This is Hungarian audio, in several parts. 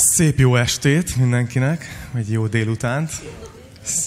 Szép jó estét mindenkinek, vagy jó délutánt.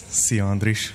Szia Andris.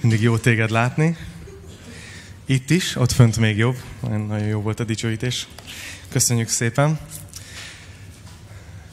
Mindig jó téged látni. Itt is, ott fönt még jobb. Nagyon jó volt a dicsőítés. Köszönjük szépen.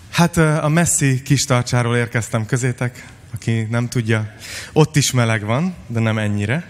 Hát a messzi kis tartsáról érkeztem közétek, aki nem tudja. Ott is meleg van, de nem ennyire.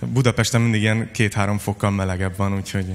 Budapesten mindig ilyen két-három fokkal melegebb van, úgyhogy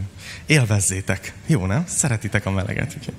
élvezzétek. Jó, nem? Szeretitek a meleget. Úgyhogy.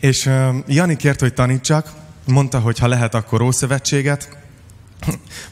És Jani kért, hogy tanítsak, mondta, hogy ha lehet, akkor Ószövetséget.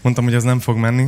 Mondtam, hogy az nem fog menni.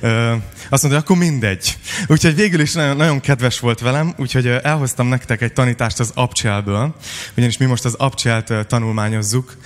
Azt mondta, hogy akkor mindegy. Úgyhogy végül is nagyon, nagyon kedves volt velem, úgyhogy elhoztam nektek egy tanítást az Abcselből, ugyanis mi most az Abcselt tanulmányozzuk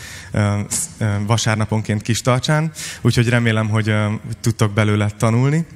vasárnaponként kis tartsán, úgyhogy remélem, hogy tudtok belőle tanulni.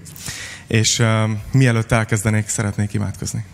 És mielőtt elkezdenék, szeretnék imádkozni.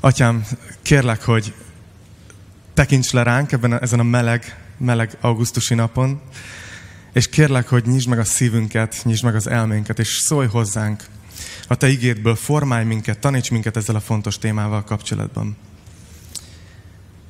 Atyám, kérlek, hogy tekints le ránk ebben a, ezen a meleg, meleg augusztusi napon, és kérlek, hogy nyisd meg a szívünket, nyisd meg az elménket, és szólj hozzánk. A Te igédből formálj minket, taníts minket ezzel a fontos témával kapcsolatban.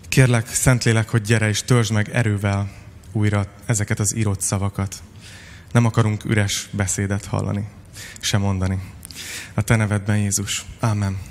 Kérlek, Szentlélek, hogy gyere és törzs meg erővel újra ezeket az írott szavakat. Nem akarunk üres beszédet hallani, sem mondani. A Te nevedben, Jézus. Amen.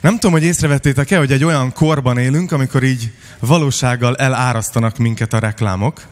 Nem tudom, hogy észrevettétek-e, hogy egy olyan korban élünk, amikor így valósággal elárasztanak minket a reklámok.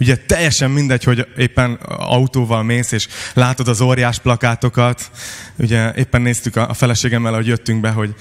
Ugye teljesen mindegy, hogy éppen autóval mész, és látod az óriás plakátokat. Ugye éppen néztük a feleségemmel, hogy jöttünk be, hogy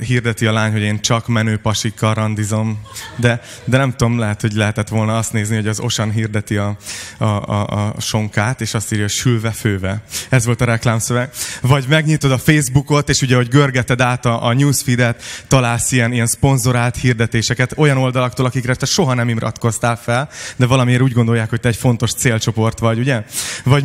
hirdeti a lány, hogy én csak menő pasikkal randizom. De, de nem tudom, lehet, hogy lehetett volna azt nézni, hogy az Osan hirdeti a, a, a, a sonkát, és azt írja, sülve főve. Ez volt a reklámszöveg. Vagy megnyitod a Facebookot, és ugye, hogy görgeted át a, a newsfeedet, találsz ilyen, ilyen szponzorált hirdetéseket olyan oldalaktól, akikre te soha nem iratkoztál fel, de valamiért úgy gondolják, hogy te egy fontos célcsoport vagy, ugye? Vagy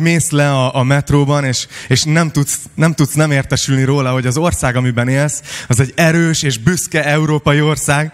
mész le a, a metróban, és, és nem, tudsz, nem tudsz nem értesülni róla, hogy az ország, amiben élsz, az egy erős és büszke európai ország.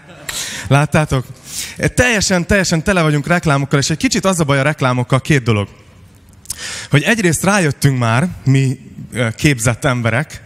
Láttátok? Teljesen, teljesen tele vagyunk reklámokkal, és egy kicsit az a baj a reklámokkal két dolog. Hogy egyrészt rájöttünk már, mi képzett emberek,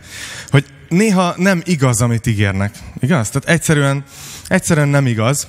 hogy néha nem igaz, amit ígérnek. Igaz? Tehát egyszerűen, egyszerűen nem igaz.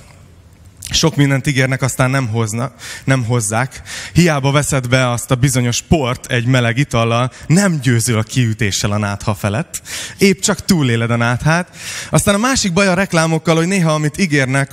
Sok mindent ígérnek, aztán nem, hozna, nem hozzák. Hiába veszed be azt a bizonyos port egy meleg itallal, nem győző a kiütéssel a nátha felett. Épp csak túléled a náthát. Aztán a másik baj a reklámokkal, hogy néha amit ígérnek,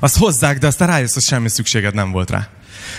azt hozzák, de aztán rájössz, hogy semmi szükséged nem volt rá.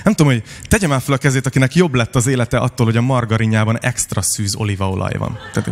Nem tudom, hogy tegye már fel a kezét, akinek jobb lett az élete attól, hogy a margarinjában extra szűz olívaolaj van. Tehát,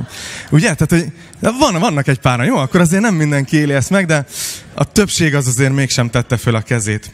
ugye? Tehát, hogy van, vannak egy páran, jó? Akkor azért nem mindenki éli ezt meg, de a többség az azért mégsem tette fel a kezét.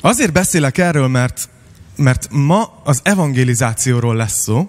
Azért beszélek erről, mert, mert ma az evangelizációról lesz szó,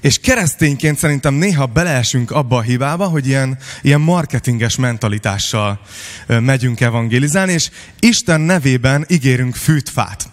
és keresztényként szerintem néha beleesünk abba a hibába, hogy ilyen, ilyen marketinges mentalitással megyünk evangelizálni, és Isten nevében ígérünk fűtfát.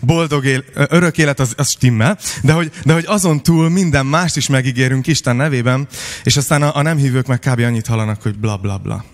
Boldog él, örök élet az, az stimmel, de hogy, de hogy azon túl minden mást is megígérünk Isten nevében, és aztán a, a nem hívők meg kb. annyit hallanak, hogy bla bla bla.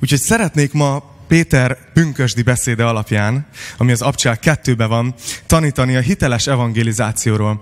Úgyhogy szeretnék ma Péter pünkösdi beszéde alapján, ami az Abcsál kettőben van, tanítani a hiteles evangelizációról.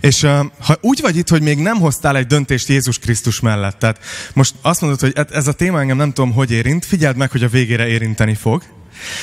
És ha úgy vagy itt, hogy még nem hoztál egy döntést Jézus Krisztus mellett, tehát most azt mondod, hogy ez a téma engem nem tudom, hogy érint, figyeld meg, hogy a végére érinteni fog.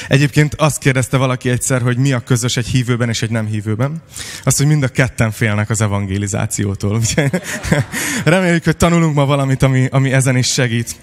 Egyébként azt kérdezte valaki egyszer, hogy mi a közös egy hívőben és egy nem hívőben. Azt, hogy mind a ketten félnek az evangelizációtól. Reméljük, hogy tanulunk ma valamit, ami, ami ezen is segít.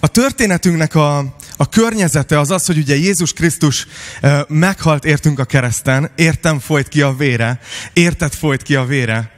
A történetünknek a, a környezete az az, hogy ugye Jézus Krisztus e, meghalt értünk a kereszten, értem folyt ki a vére, érted folyt ki a vére,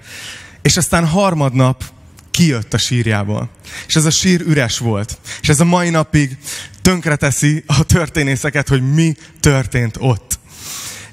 és aztán harmadnap kijött a sírjából. És ez a sír üres volt. És ez a mai napig tönkreteszi a történészeket, hogy mi történt ott.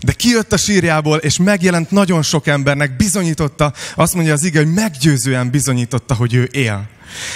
De kijött a sírjából, és megjelent nagyon sok embernek, bizonyította, azt mondja az ige, hogy meggyőzően bizonyította, hogy ő él.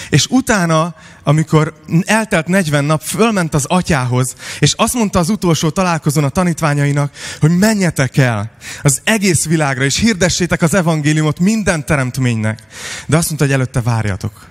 És utána, amikor eltelt 40 nap, fölment az atyához, és azt mondta az utolsó találkozón a tanítványainak, hogy menjetek el az egész világra, és hirdessétek az evangéliumot minden teremtménynek. De azt mondta, hogy előtte várjatok.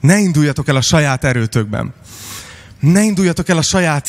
Ne induljatok el a saját erőtökben. Ne induljatok el a saját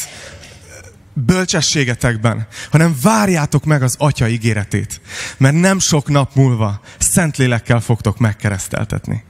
bölcsességetekben, hanem várjátok meg az Atya ígéretét, mert nem sok nap múlva Szentlélekkel fogtok megkereszteltetni.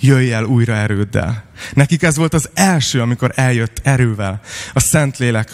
jöjj el újra erőddel. Nekik ez volt az első, amikor eljött erővel a Szentlélek.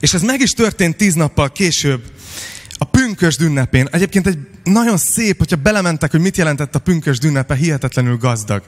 És ez meg is történt tíz nappal később, a pünkösd ünnepén. Egyébként egy nagyon szép, hogyha belementek, hogy mit jelentett a pünkösd ünnepe, hihetetlenül gazdag.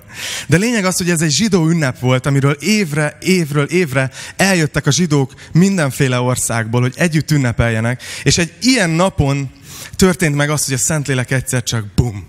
De lényeg az, hogy ez egy zsidó ünnep volt, amiről évre, évről évre eljöttek a zsidók mindenféle országból, hogy együtt ünnepeljenek. És egy ilyen napon történt meg az, hogy a Szentlélek egyszer csak bum,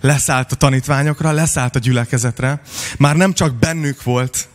leszállt a tanítványokra, leszállt a gyülekezetre. Már nem csak bennük volt,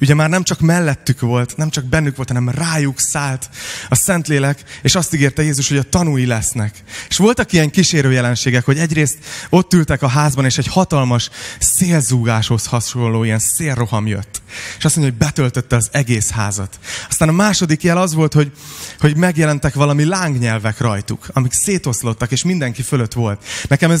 ugye már nem csak mellettük volt, nem csak bennük volt, hanem rájuk szállt a Szentlélek, és azt ígérte Jézus, hogy a tanúi lesznek. És voltak ilyen kísérő jelenségek, hogy egyrészt ott ültek a házban, és egy hatalmas szélzúgáshoz hasonló ilyen szélroham jött. És azt mondja, hogy betöltötte az egész házat. Aztán a második jel az volt, hogy, hogy megjelentek valami lángnyelvek rajtuk, amik szétoszlottak, és mindenki fölött volt. Nekem ez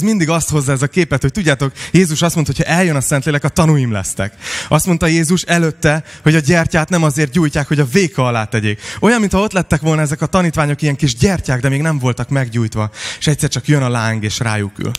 mindig azt hozza ez a képet, hogy tudjátok, Jézus azt mondta, hogy ha eljön a Szentlélek, a tanúim lesztek. Azt mondta Jézus előtte, hogy a gyertyát nem azért gyújtják, hogy a véka alá tegyék. Olyan, mintha ott lettek volna ezek a tanítványok, ilyen kis gyertyák, de még nem voltak meggyújtva. És egyszer csak jön a láng, és rájuk ül.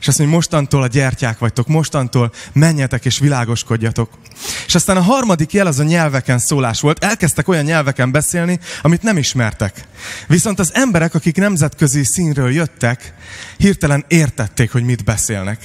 És azt mondja, mostantól a gyertyák vagytok, mostantól menjetek és világoskodjatok. És aztán a harmadik jel az a nyelveken szólás volt. Elkezdtek olyan nyelveken beszélni, amit nem ismertek. Viszont az emberek, akik nemzetközi színről jöttek, hirtelen értették, hogy mit beszélnek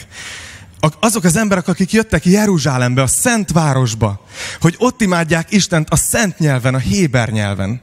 azok az emberek, akik jöttek Jeruzsálembe, a Szent Városba, hogy ott imádják Istent a szent nyelven, a héber nyelven.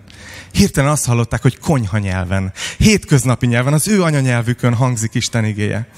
Hirtelen azt hallották, hogy konyha nyelven, hétköznapi nyelven, az ő anyanyelvükön hangzik Isten igéje.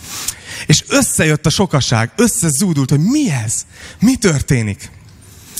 És összejött a sokaság, összezúdult, hogy mi ez? Mi történik?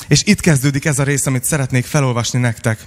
És itt kezdődik ez a rész, amit szeretnék felolvasni nektek.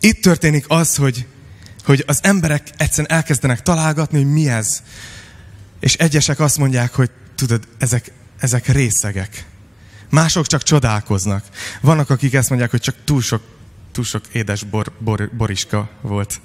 Itt történik az, hogy, hogy az emberek egyszerűen elkezdenek találgatni, hogy mi ez. És egyesek azt mondják, hogy tudod, ezek, ezek részegek. Mások csak csodálkoznak. Vannak, akik ezt mondják, hogy csak túl sok túl sok édes bor, bor, boriska volt,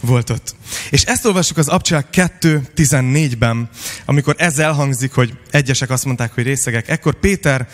volt ott. És ezt olvassuk az Abcselák 2.14-ben, amikor ez elhangzik, hogy egyesek azt mondták, hogy részegek. Ekkor Péter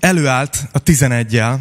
előállt a 11-jel,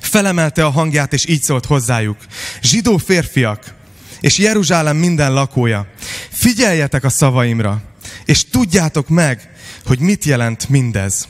felemelte a hangját, és így szólt hozzájuk. Zsidó férfiak, és Jeruzsálem minden lakója, figyeljetek a szavaimra, és tudjátok meg, hogy mit jelent mindez.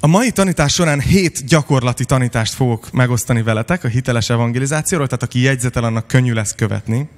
A mai tanítás során hét gyakorlati tanítást fogok megosztani veletek a hiteles evangelizációról, tehát aki jegyzetel, annak könnyű lesz követni.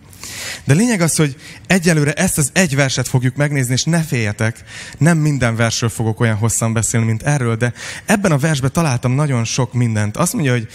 De lényeg az, hogy egyelőre ezt az egy verset fogjuk megnézni, és ne féljetek, nem minden versről fogok olyan hosszan beszélni, mint erről, de ebben a versben találtam nagyon sok mindent. Azt mondja, hogy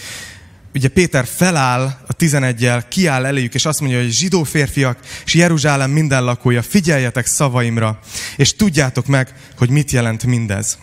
ugye Péter feláll a 11-jel, kiáll eléjük, és azt mondja, hogy zsidó férfiak és Jeruzsálem minden lakója, figyeljetek szavaimra, és tudjátok meg, hogy mit jelent mindez.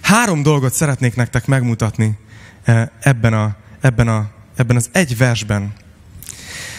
Három dolgot szeretnék nektek megmutatni eh, ebben, a, ebben, a, ebben az egy versben.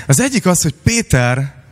Az egyik az, hogy Péter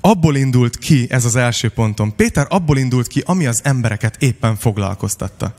abból indult ki, ez az első pontom, Péter abból indult ki, ami az embereket éppen foglalkoztatta.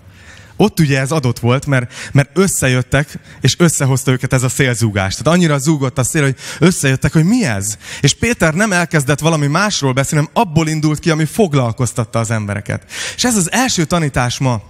Ott ugye ez adott volt, mert, mert összejöttek, és összehozta őket ez a szélzúgás. Tehát annyira zúgott a szél, hogy összejöttek, hogy mi ez? És Péter nem elkezdett valami másról beszélni, hanem abból indult ki, ami foglalkoztatta az embereket. És ez az első tanítás ma,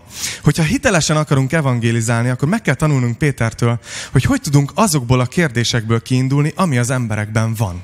hogyha hitelesen akarunk evangélizálni, akkor meg kell tanulnunk Pétertől, hogy hogy tudunk azokból a kérdésekből kiindulni, ami az emberekben van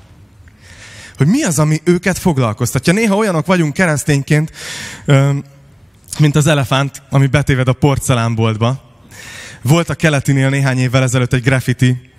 hogy mi az, ami őket foglalkoztatja. Néha olyanok vagyunk keresztényként, mint az elefánt, ami betéved a porcelánboltba. Volt a keletinél néhány évvel ezelőtt egy graffiti,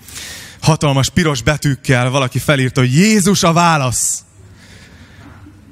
hatalmas piros betűkkel valaki felírta, hogy Jézus a válasz.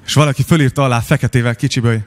És valaki fölírta alá feketével kicsiből, hogy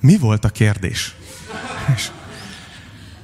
mi volt a kérdés? És,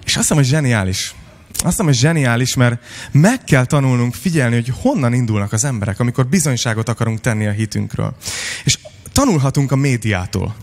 és azt hiszem, hogy zseniális. Azt hiszem, hogy zseniális, mert meg kell tanulnunk figyelni, hogy honnan indulnak az emberek, amikor bizonyságot akarunk tenni a hitünkről. És tanulhatunk a médiától.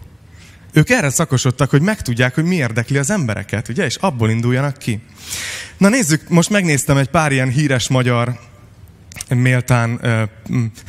Ők erre szakosodtak, hogy megtudják, hogy mi érdekli az embereket, ugye? És abból induljanak ki. Na nézzük, most megnéztem egy pár ilyen híres magyar méltán ö,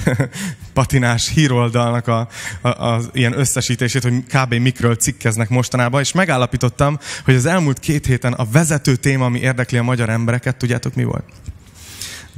patinás híroldalnak a, a, a, ilyen összesítését, hogy kb. mikről cikkeznek mostanában, és megállapítottam, hogy az elmúlt két héten a vezető téma, ami érdekli a magyar embereket, tudjátok mi volt?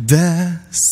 Despacito.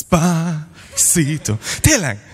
Tényleg,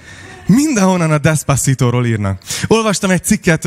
Mindenhonnan a Despacito-ról írnak. Olvastam egy cikket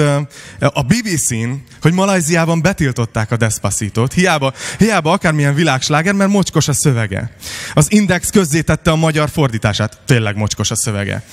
a BBC-n, hogy Malajziában betiltották a Despacito-t. Hiába, hiába akármilyen világsláger, mert mocskos a szövege. Az Index közzétette a magyar fordítását. Tényleg mocskos a szövege.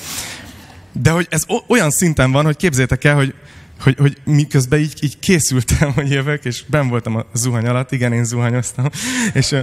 De hogy ez olyan szinten van, hogy képzétek el, hogy, hogy, hogy miközben így, így készültem, hogy jövök, és ben voltam a zuhany alatt, igen, én zuhanyoztam, és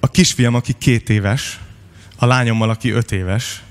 a kisfiam, aki két éves, a lányommal, aki öt éves,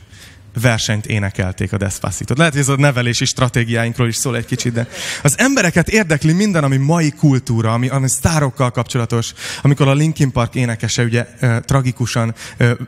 versenyt énekelték a Despacito. Lehet, hogy ez a nevelési stratégiáinkról is szól egy kicsit, de az embereket érdekli minden, ami mai kultúra, ami, ami sztárokkal kapcsolatos. Amikor a Linkin Park énekese ugye tragikusan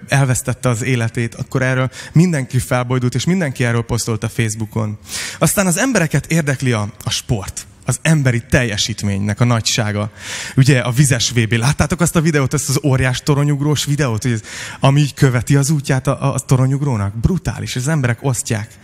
elvesztette az életét, akkor erről mindenki felbojdult, és mindenki erről posztolt a Facebookon. Aztán az embereket érdekli a, a sport az emberi teljesítménynek a nagysága. Ugye a vizes VB. Láttátok azt a videót, ezt az óriás toronyugrós videót, hogy ez, ami így követi az útját a, a toronyugrónak? Brutális, az emberek osztják.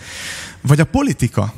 Vagy a politika.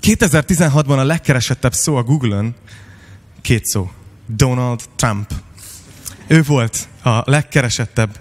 2016-ban a legkeresettebb szó a Google-ön, két szó. Donald Trump. Ő volt a legkeresettebb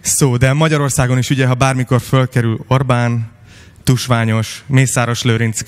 szó, de Magyarországon is ugye, ha bármikor fölkerül Orbán, tusványos, Mészáros Lőrinc,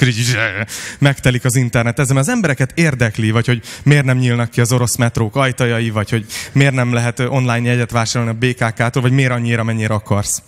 megtelik az internet. Ezzel az embereket érdekli, vagy hogy miért nem nyílnak ki az orosz metrók ajtajai, vagy hogy miért nem lehet online jegyet vásárolni a BKK-tól, vagy miért annyira, mennyire akarsz.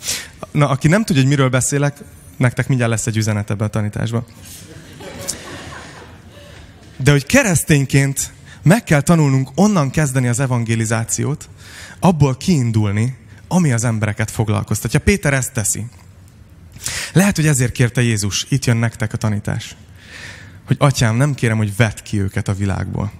Na, aki nem tudja, hogy miről beszélek, nektek mindjárt lesz egy üzenet ebben a tanításban. De hogy keresztényként meg kell tanulnunk onnan kezdeni az evangelizációt, abból kiindulni, ami az embereket foglalkoztatja. Péter ezt teszi. Lehet, hogy ezért kérte Jézus, itt jön nektek a tanítás. Hogy atyám, nem kérem, hogy vedd ki őket a világból.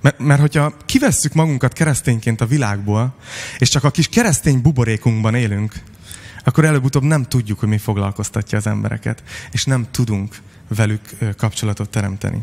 Mert, mert hogyha kivesszük magunkat keresztényként a világból, és csak a kis keresztény buborékunkban élünk, akkor előbb-utóbb nem tudjuk, hogy mi foglalkoztatja az embereket, és nem tudunk velük kapcsolatot teremteni.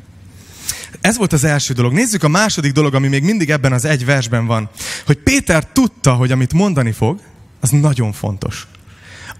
Ez volt az első dolog. Nézzük a második dolog, ami még mindig ebben az egy versben van. Hogy Péter tudta, hogy amit mondani fog, az nagyon fontos.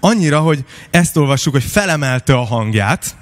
Annyira, hogy ezt olvassuk, hogy felemelte a hangját,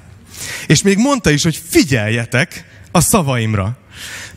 és még mondta is, hogy figyeljetek a szavaimra.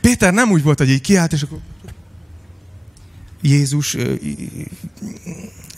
Péter nem úgy volt, hogy így kiállt, és akkor Jézus,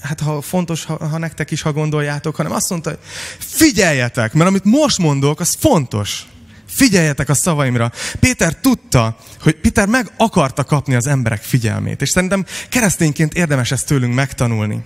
hát ha fontos, ha, ha nektek is, ha gondoljátok, hanem azt mondta, hogy figyeljetek, mert amit most mondok, az fontos. Figyeljetek a szavaimra. Péter tudta, hogy Péter meg akarta kapni az emberek figyelmét. És szerintem keresztényként érdemes ezt tőlünk megtanulni.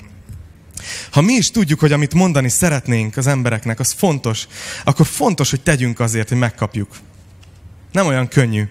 Ha mi is tudjuk, hogy amit mondani szeretnénk az embereknek, az fontos, akkor fontos, hogy tegyünk azért, hogy megkapjuk. Nem olyan könnyű.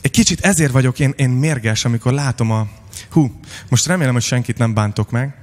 Egy kicsit ezért vagyok én, én mérges, amikor látom a... Hú, most remélem, hogy senkit nem bántok meg,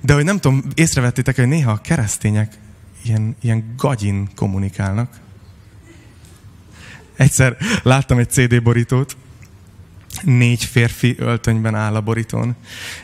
de hogy nem tudom, észrevettétek, hogy néha a keresztények ilyen, ilyen gagyin kommunikálnak. Egyszer láttam egy CD borítót, négy férfi öltönyben áll a borítón,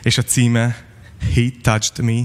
és a címe He touched me.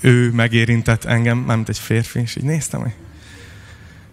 Ő megérintett engem, mármint egy férfi, és így néztem, hogy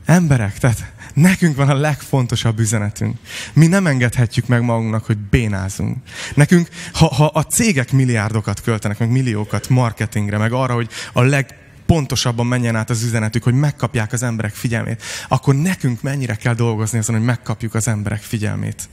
emberek, tehát nekünk van a legfontosabb üzenetünk. Mi nem engedhetjük meg magunknak, hogy bénázunk. Nekünk, ha, ha a cégek milliárdokat költenek, meg milliókat marketingre, meg arra, hogy a legpontosabban menjen át az üzenetük, hogy megkapják az emberek figyelmét, akkor nekünk mennyire kell dolgozni azon, hogy megkapjuk az emberek figyelmét.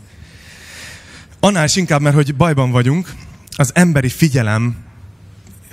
Annál is inkább, mert hogy bajban vagyunk, az emberi figyelem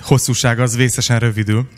hosszúsága az vészesen rövidül.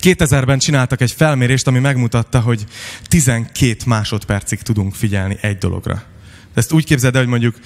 2000-ben csináltak egy felmérést, ami megmutatta, hogy 12 másodpercig tudunk figyelni egy dologra. Ezt úgy képzeld el, hogy mondjuk,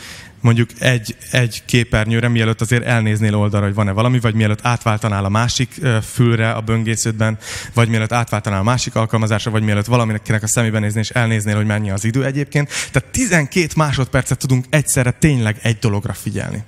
mondjuk egy, egy képernyőre, mielőtt azért elnéznél oldalra, hogy van-e valami, vagy mielőtt átváltanál a másik fülre a böngésződben, vagy mielőtt átváltanál a másik alkalmazásra, vagy mielőtt valaminek a szemébe nézni, és elnéznél, hogy mennyi az idő egyébként. Tehát 12 másodpercet tudunk egyszerre tényleg egy dologra figyelni.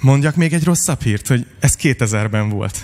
Mondjak még egy rosszabb hírt, hogy ez 2000-ben volt.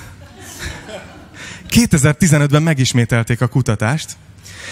2015-ben megismételték a kutatást,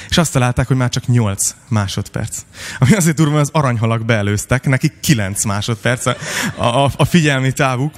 és azt találták, hogy már csak 8 másodperc. Ami azért durva, az aranyhalak beelőztek, nekik 9 másodperc a, a, a figyelmi távuk.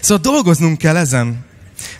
Szóval dolgoznunk kell ezen,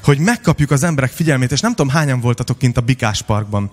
hogy megkapjuk az emberek figyelmét, és nem tudom, hányan voltatok kint a Bikás Parkban.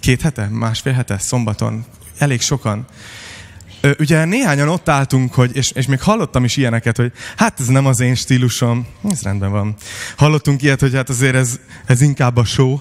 Két hete, másfél hete, szombaton. Elég sokan. Ugye néhányan ott álltunk, hogy, és, és még hallottam is ilyeneket, hogy hát ez nem az én stílusom, ez rendben van. Hallottunk ilyet, hogy hát azért ez, ez inkább a show.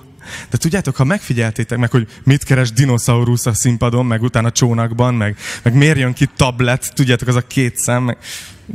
De tudjátok, ha megfigyeltétek meg, hogy mit keres dinoszaurusz a színpadon, meg utána csónakban, meg, meg miért jön ki tablet, tudjátok, az a két szem, meg,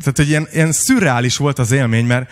tehát, hogy ilyen, ilyen szürreális volt az élmény, mert,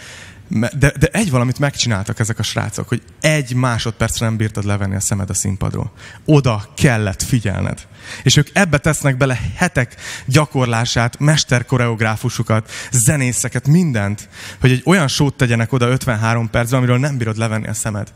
de, de egy valamit megcsináltak ezek a srácok, hogy egy másodpercre nem bírtad levenni a szemed a színpadról. Oda kellett figyelned. És ők ebbe tesznek bele hetek gyakorlását, mesterkoreográfusukat, zenészeket, mindent, hogy egy olyan sót tegyenek oda 53 percben, amiről nem bírod levenni a szemed.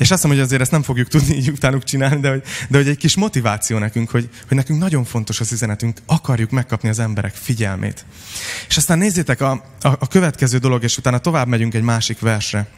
És azt mondom, hogy azért ezt nem fogjuk tudni így utánuk csinálni, de hogy, de hogy egy kis motiváció nekünk, hogy, hogy nekünk nagyon fontos az üzenetünk, akarjuk megkapni az emberek figyelmét. És aztán nézzétek a, a, a következő dolog, és utána tovább megyünk egy másik versre.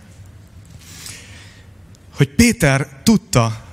Hogy Péter tudta,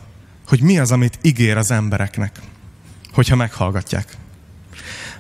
hogy mi az, amit ígér az embereknek, hogyha meghallgatják.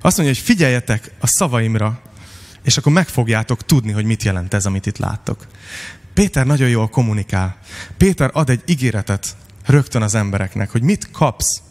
Azt mondja, hogy figyeljetek a szavaimra, és akkor meg fogjátok tudni, hogy mit jelent ez, amit itt láttok. Péter nagyon jól kommunikál. Péter ad egy ígéretet rögtön az embereknek, hogy mit kapsz,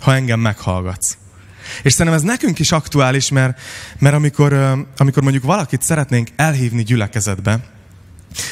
ha engem meghallgatsz. És szerintem ez nekünk is aktuális, mert, mert amikor, amikor mondjuk valakit szeretnénk elhívni gyülekezetbe,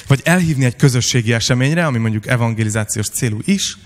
vagy elhívni egy közösségi eseményre, ami mondjuk evangelizációs célú is,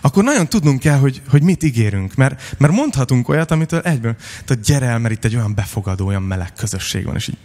akkor nagyon tudnunk kell, hogy, hogy mit ígérünk. Mert, mert mondhatunk olyat, amitől egyből, tehát gyere el, mert itt egy olyan befogadó, olyan meleg közösség van, és így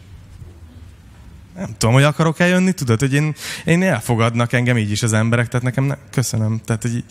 nem tudom, hogy akarok eljönni, tudod, hogy én, én elfogadnak engem így is az emberek, tehát nekem ne, köszönöm. Tehát, hogy,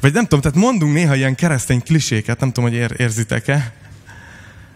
vagy nem tudom, tehát mondunk néha ilyen keresztény kliséket, nem tudom, hogy ér, érzitek-e,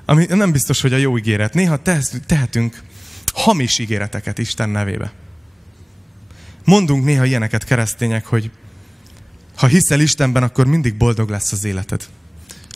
ami nem biztos, hogy a jó ígéret. Néha tehetünk hamis ígéreteket Isten nevébe. Mondunk néha ilyeneket keresztények, hogy ha hiszel Istenben, akkor mindig boldog lesz az életed.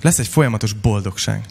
Lesz egy folyamatos boldogság.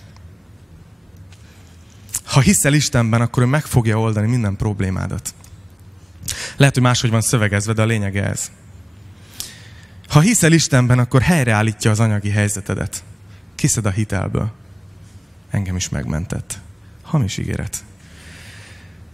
Ha hiszel Istenben, akkor ő meg fogja oldani minden problémádat. Lehet, hogy máshogy van szövegezve, de a lényege ez. Ha hiszel Istenben, akkor helyreállítja az anyagi helyzetedet. Kiszed a hitelből. Engem is megmentett. Hamis ígéret.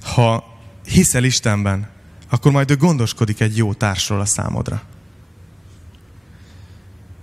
Ha hiszel Istenben, akkor majd ő gondoskodik egy jó társról a számodra.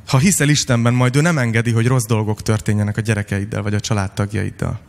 Ha hiszel Istenben, majd ő nem engedi, hogy rossz dolgok történjenek a gyerekeiddel vagy a családtagjaiddal.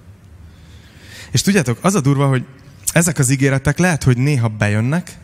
És tudjátok, az a durva, hogy ezek az ígéretek lehet, hogy néha bejönnek,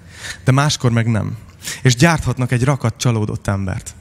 de máskor meg nem. És gyárthatnak egy rakat csalódott embert.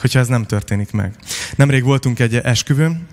Hogyha ez nem történik meg. Nemrég voltunk egy esküvőn,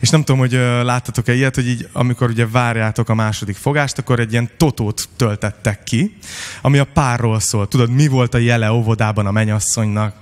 és nem tudom, hogy láttatok-e ilyet, hogy így, amikor ugye várjátok a második fogást, akkor egy ilyen totót töltettek ki, ami a párról szól. Tudod, mi volt a jele óvodában a menyasszonynak,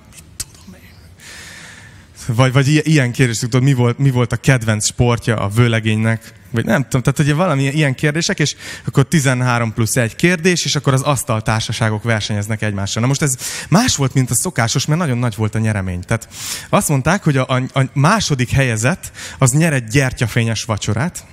vagy, vagy ilyen kérdés, tudod, mi volt, mi volt a kedvenc sportja a vőlegénynek, vagy nem tudom, tehát ugye valami ilyen kérdések, és akkor 13 plusz egy kérdés, és akkor az asztaltársaságok versenyeznek egymással. Na most ez más volt, mint a szokásos, mert nagyon nagy volt a nyeremény. Tehát azt mondták, hogy a, a, a második helyezett, az nyer egy gyertyafényes vacsorát.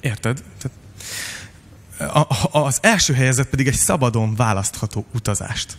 Érted? Tehát a, az első helyezett pedig egy szabadon választható utazást.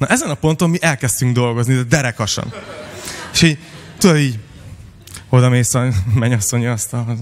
Na ezen a ponton mi elkezdtünk dolgozni, de derekasan. És így, tudod így, oda mész a mennyasszonyi asztalhoz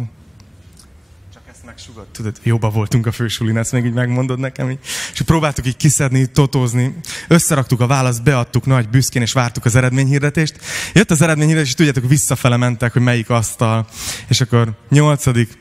megsugod. Tudod, jobban voltunk a fősulin, ezt még így megmondod nekem. Így. És próbáltuk így kiszedni, totózni. Összeraktuk a választ, beadtuk nagy büszkén, és vártuk az eredményhirdetést. Jött az eredményhirdetés, és tudjátok, visszafele mentek, hogy melyik asztal. És akkor nyolcadik,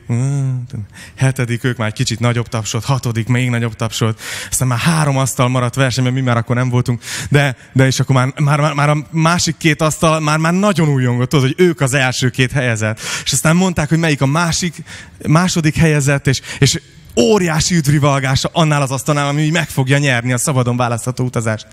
hetedik, ők már egy kicsit nagyobb tapsot, hatodik, még nagyobb tapsot. Aztán már három asztal maradt versenyben, mi már akkor nem voltunk. De, de és akkor már, már, már, már a másik két asztal már, már nagyon újongott, tudod, hogy ők az első két helyezett. És aztán mondták, hogy melyik a másik, második helyezett, és, és óriási üdvrivalgása annál az asztalnál, ami meg fogja nyerni a szabadon választható utazást.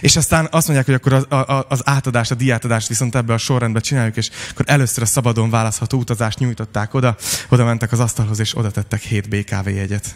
És aztán azt mondják, hogy akkor az, a, az átadást, a diátadást viszont ebbe a sorrendbe csináljuk, és akkor először a szabadon választható utazást nyújtották oda, oda mentek az asztalhoz, és oda tettek 7 BKV jegyet.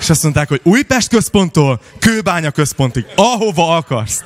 És azt mondták, hogy Újpest központtól Kőbánya központig, ahova akarsz.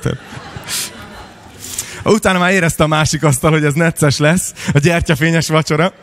Utána már érezte a másik asztal, hogy ez necces lesz, a gyertyafényes vacsora.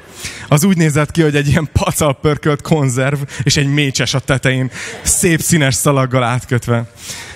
Az úgy nézett ki, hogy egy ilyen pacal pörkölt konzerv, és egy mécses a tetején, szép színes szalaggal átkötve.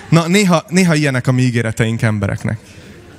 Na, néha, néha ilyenek a mi ígéreteink embereknek.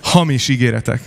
Hamis ígéretek.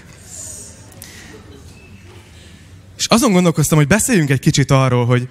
És azon gondolkoztam, hogy beszéljünk egy kicsit arról, hogy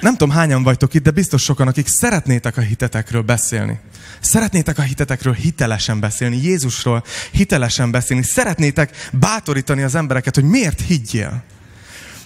nem tudom hányan vagytok itt, de biztos sokan, akik szeretnétek a hitetekről beszélni. Szeretnétek a hitetekről hitelesen beszélni, Jézusról hitelesen beszélni. Szeretnétek bátorítani az embereket, hogy miért higgyél.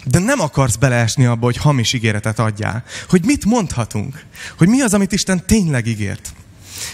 De nem akarsz beleesni abba, hogy hamis ígéretet adjál. Hogy mit mondhatunk. Hogy mi az, amit Isten tényleg ígért.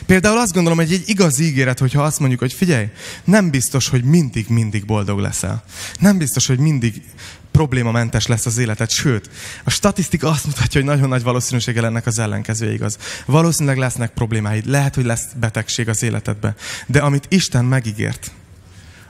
Például azt gondolom, hogy egy igazi ígéret, hogyha azt mondjuk, hogy figyelj, nem biztos, hogy mindig, mindig boldog leszel. Nem biztos, hogy mindig problémamentes lesz az életed, sőt, a statisztika azt mutatja, hogy nagyon nagy valószínűsége ennek az ellenkezője igaz. Valószínűleg lesznek problémáid, lehet, hogy lesz betegség az életedbe, de amit Isten megígért,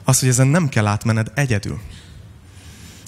az, hogy ezen nem kell átmenned egyedül.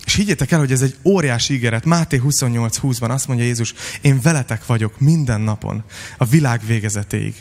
És higgyétek el, hogy ez egy óriási ígéret. Máté 28.20-ban azt mondja Jézus, én veletek vagyok minden napon, a világ végezetéig.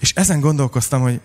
És ezen gondolkoztam, hogy,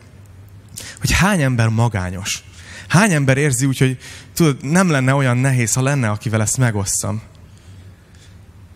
hogy hány ember magányos. Hány ember érzi úgy, hogy tudod, nem lenne olyan nehéz, ha lenne, akivel ezt megosszam.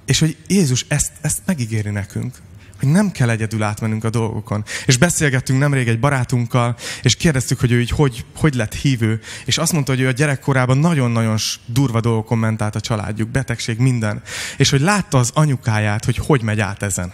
És hogy Jézus ezt, ezt megígéri nekünk hogy nem kell egyedül átmennünk a dolgokon. És beszélgettünk nemrég egy barátunkkal, és kérdeztük, hogy ő így hogy, hogy lett hívő, és azt mondta, hogy ő a gyerekkorában nagyon-nagyon durva dolgokon ment át a családjuk, betegség, minden. És hogy látta az anyukáját, hogy hogy megy át ezen.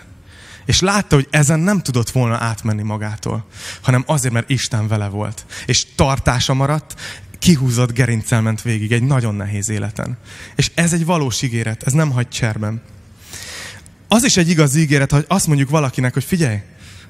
És látta, hogy ezen nem tudott volna átmenni magától, hanem azért, mert Isten vele volt. És tartása maradt, kihúzott gerincel ment végig egy nagyon nehéz életen. És ez egy valós ígéret, ez nem hagy cserben. Az is egy igaz ígéret, hogy azt mondjuk valakinek, hogy figyelj,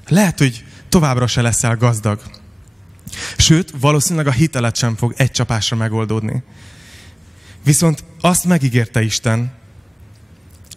lehet, hogy továbbra se leszel gazdag. Sőt, valószínűleg a hitelet sem fog egy csapásra megoldódni. Viszont azt megígérte Isten,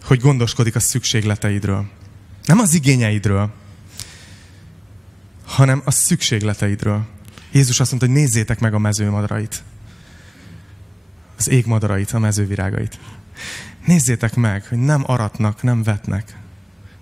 hogy gondoskodik a szükségleteidről. Nem az igényeidről, hanem a szükségleteidről. Jézus azt mondta, hogy nézzétek meg a mezőmadarait. Az égmadarait, a mezővirágait. Nézzétek meg, hogy nem aratnak, nem vetnek.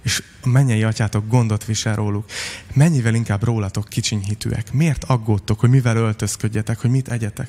És a mennyei atyátok gondot visel róluk. Mennyivel inkább rólatok kicsinyhitűek. Miért aggódtok, hogy mivel öltözködjetek, hogy mit egyetek?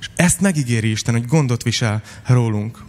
És ezt megígéri Isten, hogy gondot visel rólunk.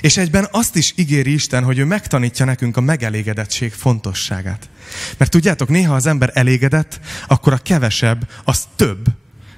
És egyben azt is ígéri Isten, hogy ő megtanítja nekünk a megelégedettség fontosságát. Mert tudjátok, néha az ember elégedett, akkor a kevesebb az több,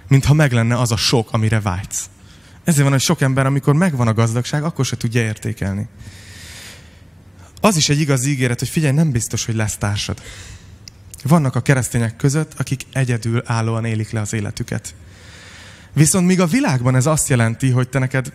mint ha meg lenne az a sok, amire vágysz. Ezért van, hogy sok ember, amikor megvan a gazdagság, akkor se tudja értékelni. Az is egy igaz ígéret, hogy figyelj, nem biztos, hogy lesz társad. Vannak a keresztények között, akik egyedül állóan élik le az életüket. Viszont míg a világban ez azt jelenti, hogy te neked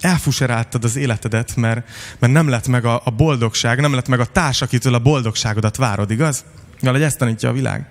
elfuseráltad az életedet, mert, mert nem lett meg a, a boldogság, nem lett meg a társ, akitől a boldogságodat várod, igaz? Valahogy ezt tanítja a világ.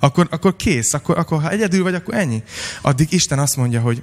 Akkor, akkor kész, akkor, akkor ha egyedül vagy, akkor ennyi. Addig Isten azt mondja, hogy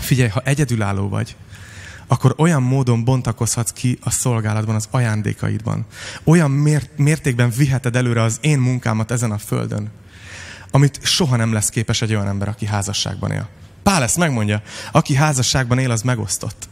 Figyelj, ha egyedülálló vagy, akkor olyan módon bontakozhatsz ki a szolgálatban, az ajándékaidban. Olyan mértékben viheted előre az én munkámat ezen a földön, amit soha nem lesz képes egy olyan ember, aki házasságban él. Pál ezt megmondja, aki házasságban él, az megosztott.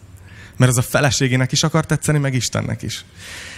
Mert az a feleségének is akar tetszeni, meg Istennek is.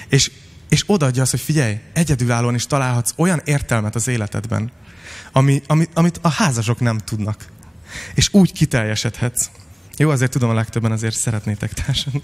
És, és odaadja azt, hogy figyelj, egyedülállóan is találhatsz olyan értelmet az életedben, ami, ami, amit a házasok nem tudnak. És úgy kiteljesedhetsz. Jó, azért tudom, a legtöbben azért szeretnétek társan.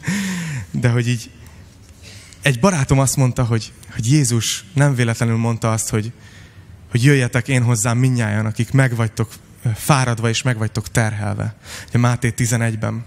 De hogy így, egy barátom azt mondta, hogy, hogy Jézus nem véletlenül mondta azt, hogy, hogy jöjjetek én hozzám minnyáján, akik megvagytok fáradva és megvagytok terhelve. Ugye Máté 11-ben.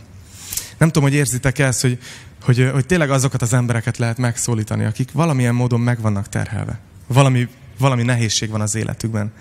Nem tudom, hogy érzitek ezt, hogy, hogy, hogy tényleg azokat az embereket lehet megszólítani, akik valamilyen módon meg vannak terhelve. Valami, valami nehézség van az életükben.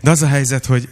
De az a helyzet, hogy,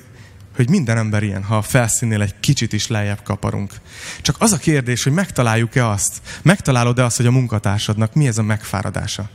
hogy minden ember ilyen, ha a felszínnél egy kicsit is lejjebb kaparunk. Csak az a kérdés, hogy megtaláljuk-e azt, megtalálod-e azt, hogy a munkatársadnak mi ez a megfáradása?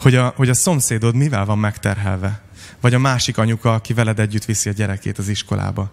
Hogy a, hogy a szomszédod mivel van megterhelve? Vagy a másik anyuka, aki veled együtt viszi a gyerekét az iskolába?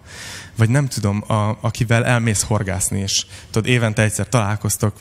Vagy nem tudom, a, akivel elmész horgászni, és tudod, évente egyszer találkoztok,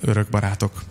örök barátok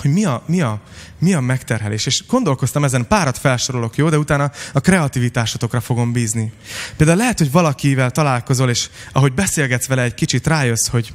hogy mi a, mi, a, mi a megterhelés. És gondolkoztam ezen, párat felsorolok, jó, de utána a kreativitásotokra fogom bízni. Például lehet, hogy valakivel találkozol, és ahogy beszélgetsz vele egy kicsit, rájössz, hogy,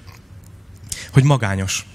hogy magányos.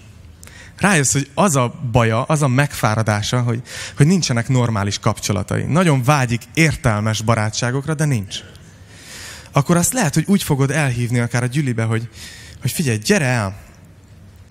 Rájössz, hogy az a baja, az a megfáradása, hogy, hogy nincsenek normális kapcsolatai. Nagyon vágyik értelmes barátságokra, de nincs. Akkor azt lehet, hogy úgy fogod elhívni akár a gyülibe, hogy, hogy figyelj, gyere el,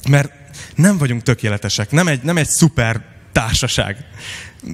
mert nem vagyunk tökéletesek, nem egy, nem egy szuper társaság.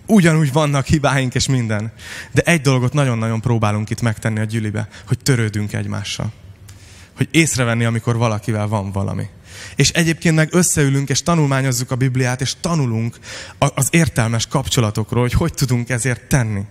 Ugyanúgy vannak hibáink és minden. De egy dolgot nagyon-nagyon próbálunk itt megtenni a gyülibe, hogy törődünk egymással. Hogy észrevenni, amikor valakivel van valami. És egyébként meg összeülünk, és tanulmányozzuk a Bibliát, és tanulunk az értelmes kapcsolatokról, hogy hogy tudunk ezért tenni.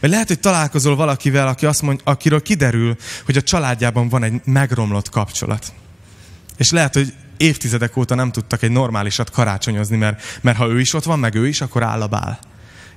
Vagy lehet, hogy találkozol valakivel, aki azt mond, akiről kiderül, hogy a családjában van egy megromlott kapcsolat. És lehet, hogy évtizedek óta nem tudtak egy normálisat karácsonyozni, mert, mert ha ő is ott van, meg ő is, akkor áll a bál.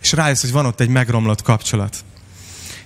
És rájössz, hogy van ott egy megromlott kapcsolat.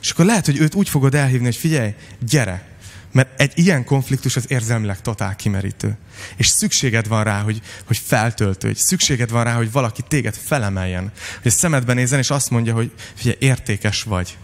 És akkor lehet, hogy őt úgy fogod elhívni, hogy figyelj, gyere, mert egy ilyen konfliktus az érzelmileg totál kimerítő. És szükséged van rá, hogy, hogy feltöltődj. Szükséged van rá, hogy valaki téged felemeljen. Hogy a szemedben nézzen, és azt mondja, hogy figyelj, értékes vagy.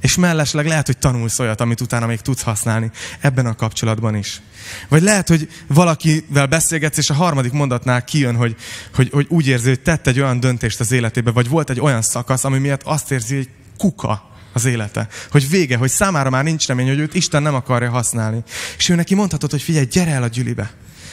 És mellesleg lehet, hogy tanulsz olyat, amit utána még tudsz használni ebben a kapcsolatban is. Vagy lehet, hogy valakivel beszélgetsz, és a harmadik mondatnál kijön, hogy, hogy, hogy úgy érzi, hogy tett egy olyan döntést az életébe, vagy volt egy olyan szakasz, ami miatt azt érzi, hogy kuka az élete. Hogy vége, hogy számára már nincs remény, hogy őt Isten nem akarja használni. És ő neki mondhatod, hogy figyelj, gyere el a gyülibe.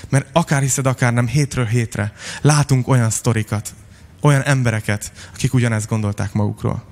Mert akár hiszed, akár nem, hétről hétre látunk olyan sztorikat, olyan embereket, akik ugyanezt gondolták magukról.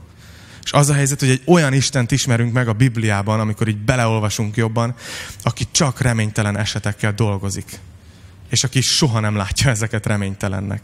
És az a helyzet, hogy egy olyan Istent ismerünk meg a Bibliában, amikor így beleolvasunk jobban, aki csak reménytelen esetekkel dolgozik. És aki soha nem látja ezeket reménytelennek.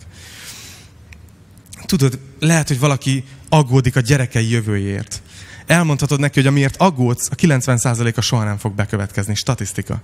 Tudod, lehet, hogy valaki aggódik a gyerekei jövőjéért. Elmondhatod neki, hogy amiért aggódsz, a 90%-a soha nem fog bekövetkezni. Statisztika.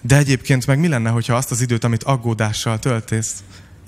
De egyébként meg mi lenne, hogyha azt az időt, amit aggódással töltész,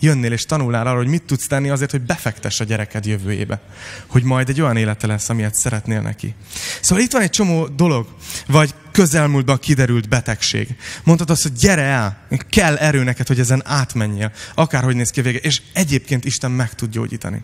jönnél és tanulnál arra, hogy mit tudsz tenni azért, hogy befektess a gyereked jövőjébe. Hogy majd egy olyan élete lesz, amilyet szeretnél neki. Szóval itt van egy csomó dolog, vagy közelmúltban kiderült betegség. Mondtad azt, hogy gyere el, kell erő neked, hogy ezen átmenjél, akárhogy néz ki a vége. És egyébként Isten meg tud gyógyítani.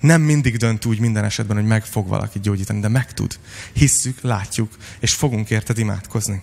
Nem mindig dönt úgy minden esetben, hogy meg fog valaki gyógyítani, de meg tud. Hisszük, látjuk, és fogunk érted imádkozni.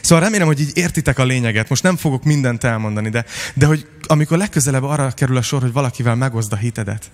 Szóval remélem, hogy így értitek a lényeget. Most nem fogok mindent elmondani, de, de hogy amikor legközelebb arra kerül a sor, hogy valakivel megozd a hitedet,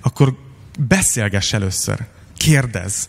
akkor beszélgess először. Kérdezz.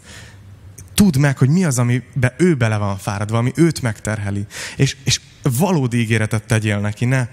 Tudd meg, hogy mi az, amiben ő bele van fáradva, ami őt megterheli. És, és valódi ígéretet tegyél neki, ne,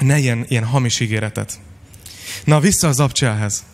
ne ilyen, ilyen hamis ígéretet. Na, vissza az abcselhez.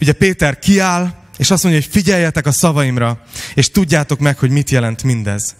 Ugye Péter kiáll, és azt mondja, hogy figyeljetek a szavaimra, és tudjátok meg, hogy mit jelent mindez.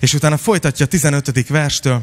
És utána folytatja a 15. verstől,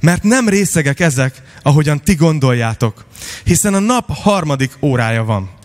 mert nem részegek ezek, ahogyan ti gondoljátok, hiszen a nap harmadik órája van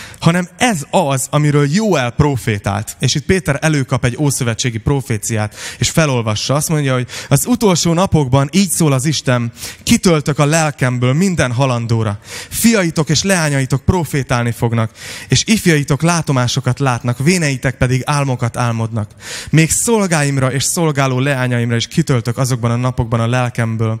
hanem ez az, amiről Jóel profétált. És itt Péter előkap egy ószövetségi proféciát, és felolvassa. Azt mondja, hogy az utolsó napokban így szól az Isten, kitöltök a lelkemből minden halandóra. Fiaitok és leányaitok profétálni fognak, és ifjaitok látomásokat látnak, véneitek pedig álmokat álmodnak. Még szolgáimra és szolgáló leányaimra is kitöltök azokban a napokban a lelkemből,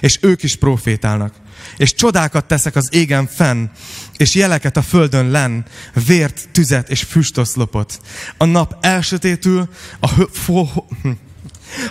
és ők is profétálnak és csodákat teszek az égen fenn, és jeleket a földön len, vért, tüzet és füstoszlopot. A nap elsötétül, a,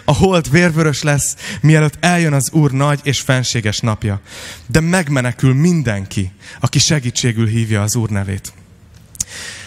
a hold vérvörös lesz, mielőtt eljön az Úr nagy és fenséges napja. De megmenekül mindenki, aki segítségül hívja az Úr nevét.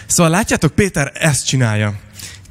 Szóval látjátok, Péter ezt csinálja.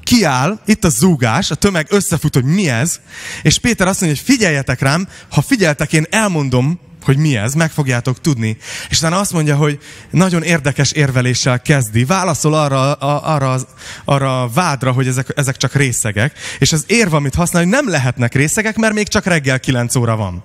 Kiáll, itt a zúgás, a tömeg összefut, hogy mi ez, és Péter azt mondja, hogy figyeljetek rám, ha figyeltek, én elmondom, hogy mi ez, meg fogjátok tudni. És utána azt mondja, hogy nagyon érdekes érveléssel kezdi. Válaszol arra, a, arra, arra a vádra, hogy ezek, ezek csak részegek. És az érv, amit használ, hogy nem lehetnek részegek, mert még csak reggel 9 óra van.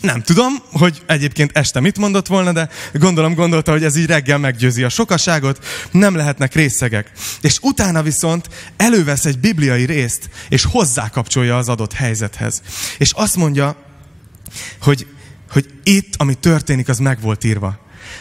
Nem tudom, hogy egyébként este mit mondott volna, de gondolom gondolta, hogy ez így reggel meggyőzi a sokaságot, nem lehetnek részegek. És utána viszont elővesz egy bibliai részt, és hozzákapcsolja az adott helyzethez. És azt mondja, hogy hogy itt, ami történik, az meg volt írva.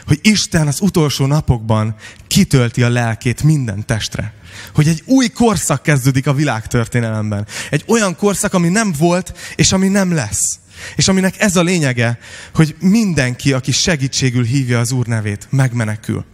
Hogy Isten az utolsó napokban kitölti a lelkét minden testre. Hogy egy új korszak kezdődik a világtörténelemben. Egy olyan korszak, ami nem volt, és ami nem lesz. És aminek ez a lényege, hogy mindenki, aki segítségül hívja az Úr nevét, megmenekül.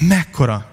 Mekkora,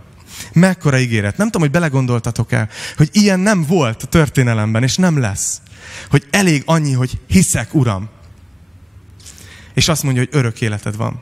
mekkora ígéret. Nem tudom, hogy belegondoltatok el, hogy ilyen nem volt a történelemben, és nem lesz. Hogy elég annyi, hogy hiszek, Uram, és azt mondja, hogy örök életed van.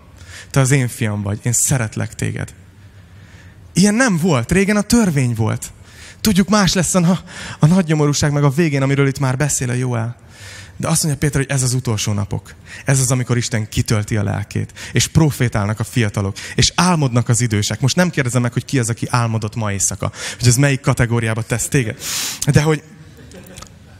Te az én fiam vagy, én szeretlek téged. Ilyen nem volt, régen a törvény volt. Tudjuk, más lesz a, a nagy nyomorúság meg a végén, amiről itt már beszél a Joel. De azt mondja Péter, hogy ez az utolsó napok. Ez az, amikor Isten kitölti a lelkét. És profétálnak a fiatalok. És álmodnak az idősek. Most nem kérdezem meg, hogy ki az, aki álmodott ma éjszaka. Hogy ez melyik kategóriába tesz téged. De hogy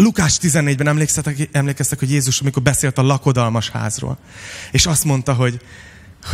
Lukás 14-ben emlékeztek, emlékeztek, hogy Jézus, amikor beszélt a lakodalmas házról, és azt mondta, hogy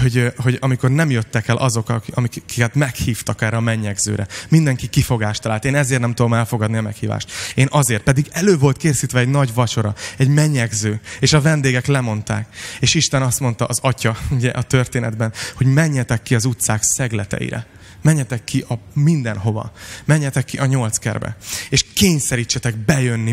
hogy, hogy amikor nem jöttek el azok, akiket meghívtak erre a mennyegzőre, mindenki kifogást talált. Én ezért nem tudom elfogadni a meghívást. Én azért, pedig elő volt készítve egy nagy vacsora, egy mennyegző, és a vendégek lemondták. És Isten azt mondta az atya, ugye a történetben, hogy menjetek ki az utcák szegleteire. Menjetek ki a mindenhova. Menjetek ki a nyolc kerbe. És kényszerítsetek bejönni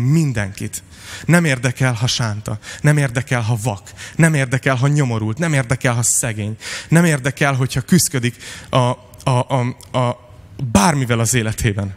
mindenkit. Nem érdekel, ha sánta. Nem érdekel, ha vak. Nem érdekel, ha nyomorult. Nem érdekel, ha szegény. Nem érdekel, hogyha küzdik a, a, a, a, bármivel az életében.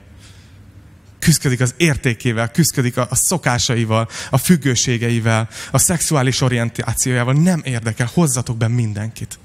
Küzdik az értékével, küzdik a, a szokásaival, a függőségeivel, a szexuális orientációjával. Nem érdekel, hozzatok be mindenkit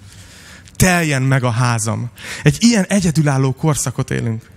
teljen meg a házam. Egy ilyen egyedülálló korszakot élünk,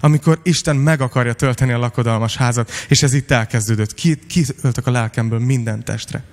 amikor Isten meg akarja tölteni a lakodalmas házat, és ez itt elkezdődött. Kitöltök a lelkemből minden testre.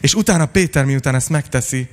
És utána Péter, miután ezt megteszi,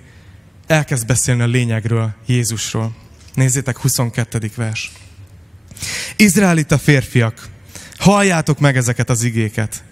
elkezd beszélni a lényegről, Jézusról. Nézzétek, 22. vers. Izraelita férfiak, halljátok meg ezeket az igéket.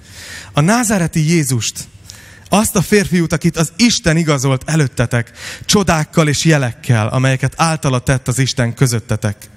A názáreti Jézust, azt a férfiút, akit az Isten igazolt előttetek, csodákkal és jelekkel, amelyeket általa tett az Isten közöttetek.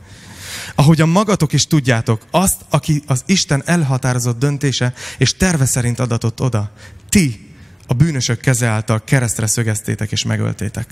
Ahogyan magatok is tudjátok, azt, aki az Isten elhatározott döntése és terve szerint adatott oda, ti a bűnösök keze által keresztre szögeztétek és megöltétek.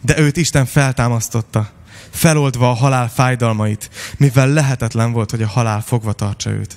De őt Isten feltámasztotta, feloldva a halál fájdalmait, mivel lehetetlen volt, hogy a halál fogva tartsa őt.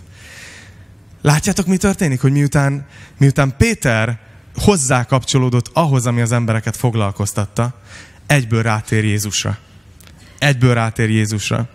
Látjátok, mi történik? Hogy miután, miután Péter hozzá kapcsolódott ahhoz, ami az embereket foglalkoztatta, egyből rátér Jézusra. Egyből rátér Jézusra.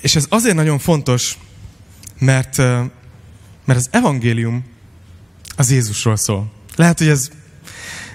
És ez azért nagyon fontos, mert, mert az evangélium az Jézusról szól. Lehet, hogy ez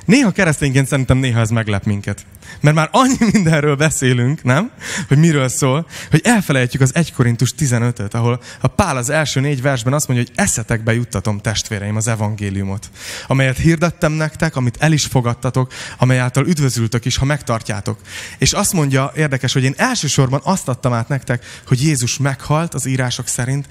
néha keresztényként szerintem néha ez meglep minket. Mert már annyi mindenről beszélünk, nem? Hogy miről szól, hogy elfelejtjük az 1 Korintus 15-öt, ahol a Pál az első négy versben azt mondja, hogy eszetekbe juttatom testvéreim az evangéliumot, amelyet hirdettem nektek, amit el is fogadtatok, amely által üdvözültök is, ha megtartjátok. És azt mondja, érdekes, hogy én elsősorban azt adtam át nektek, hogy Jézus meghalt az írások szerint,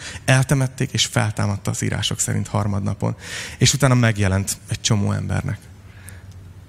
eltemették és feltámadta az írások szerint harmadnapon. És utána megjelent egy csomó embernek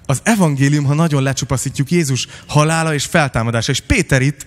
az evangélium, ha nagyon lecsupaszítjuk, Jézus halála és feltámadása. És Péter itt,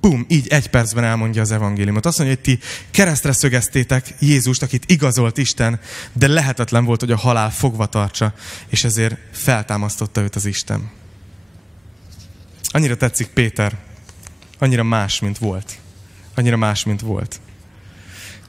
bum, így egy percben elmondja az evangéliumot. Azt mondja, hogy ti keresztre szögeztétek Jézust, akit igazolt Isten, de lehetetlen volt, hogy a halál fogva tartsa, és ezért feltámasztotta őt az Isten. Annyira tetszik Péter, annyira más, mint volt. Annyira más, mint volt.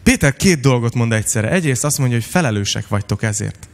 Péter két dolgot mond egyszerre. Egyrészt azt mondja, hogy felelősek vagytok ezért.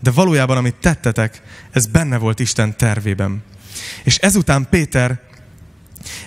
De valójában, amit tettetek, ez benne volt Isten tervében. És ezután Péter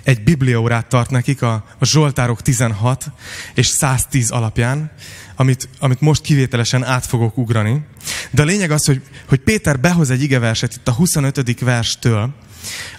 egy bibliaórát tart nekik a, a Zsoltárok 16 és 110 alapján, amit, amit most kivételesen át fogok ugrani. De a lényeg az, hogy, hogy Péter behoz egy igeverset itt a 25. verstől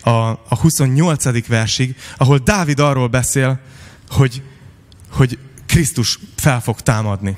a, a 28. versig, ahol Dávid arról beszél, hogy, hogy Krisztus fel fog támadni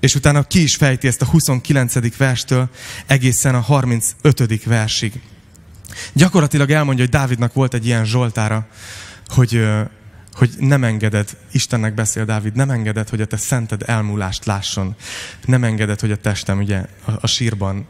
és utána ki is fejti ezt a 29. verstől egészen a 35. versig. Gyakorlatilag elmondja, hogy Dávidnak volt egy ilyen zsoltára, hogy, hogy nem engeded, Istennek beszél Dávid, nem engeded, hogy a te szented elmúlást lásson. Nem engeded, hogy a testem ugye a, a sírban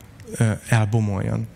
elbomoljon.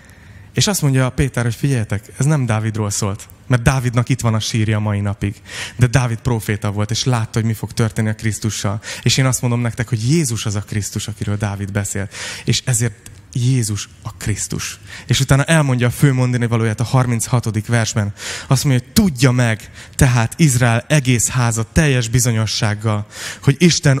És azt mondja Péter, hogy figyeljetek, ez nem Dávidról szólt. Mert Dávidnak itt van a sírja mai napig. De Dávid proféta volt, és látta, hogy mi fog történni a Krisztussal. És én azt mondom nektek, hogy Jézus az a Krisztus, akiről Dávid beszélt. És ezért Jézus a Krisztus. És utána elmondja a főmondani valóját a 36. versben. Azt mondja, hogy tudja meg tehát Izrael egész háza teljes bizonyossággal, hogy Isten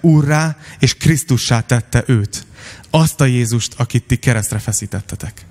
úrrá és Krisztussá tette őt. Azt a Jézust, akit ti keresztre feszítettetek.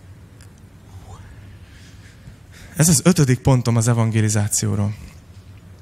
Ez az ötödik pontom az evangelizációról.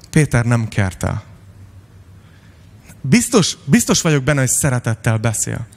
Péter nem kert el. Biztos, biztos vagyok benne, hogy szeretettel beszél.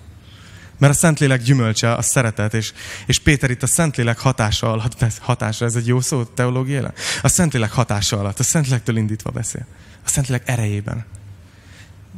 Mert a Szentlélek gyümölcse a szeretet, és, és Péter itt a Szentlélek hatása alatt, hatása, ez egy jó szó teológiailag? A Szentlélek hatása alatt, a Szentlélektől indítva beszél. A Szentlélek erejében.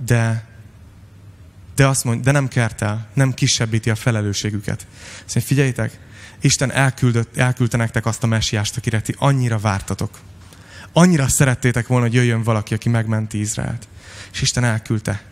De, de azt mondja, de nem kert el, nem kisebbíti a felelősségüket. Azt mondja, figyeljétek, Isten elküldött, elküldte nektek azt a messiást, akire ti annyira vártatok. Annyira szerettétek volna, hogy jöjjön valaki, aki megmenti Izraelt. És Isten elküldte.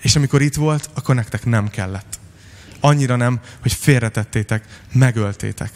És amikor itt volt, akkor nektek nem kellett. Annyira nem, hogy félretettétek, megöltétek.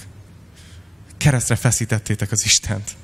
Keresztre feszítettétek az Istent.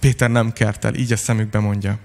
Péter nem kert el, így a szemükbe mondja.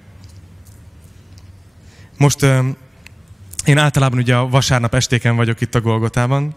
Most én általában ugye a vasárnap estéken vagyok itt a Golgotában,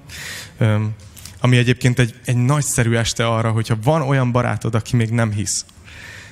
ami egyébként egy, egy nagyszerű este arra, hogyha van olyan barátod, aki még nem hisz,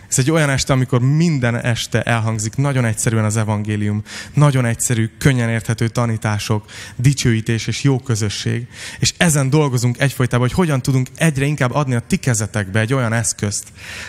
ez egy olyan este, amikor minden este elhangzik nagyon egyszerűen az evangélium, nagyon egyszerű, könnyen érthető tanítások, dicsőítés és jó közösség. És ezen dolgozunk egyfolytában, hogy hogyan tudunk egyre inkább adni a ti kezetekbe egy olyan eszközt,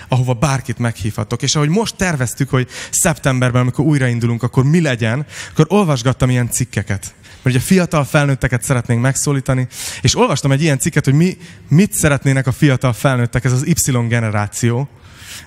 ahova bárkit meghívhatok. És ahogy most terveztük, hogy szeptemberben, amikor újraindulunk, akkor mi legyen, akkor olvasgattam ilyen cikkeket mert ugye fiatal felnőtteket szeretnénk megszólítani, és olvastam egy ilyen cikket, hogy mi, mit szeretnének a fiatal felnőttek, ez az Y generáció,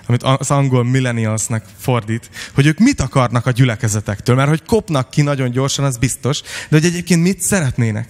amit az angol millennialsnak fordít, hogy ők mit akarnak a gyülekezetektől, mert hogy kopnak ki nagyon gyorsan, az biztos, de hogy egyébként mit szeretnének.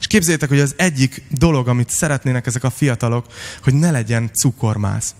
És képzeljétek, hogy az egyik dolog, amit szeretnének ezek a fiatalok, hogy ne legyen cukormáz.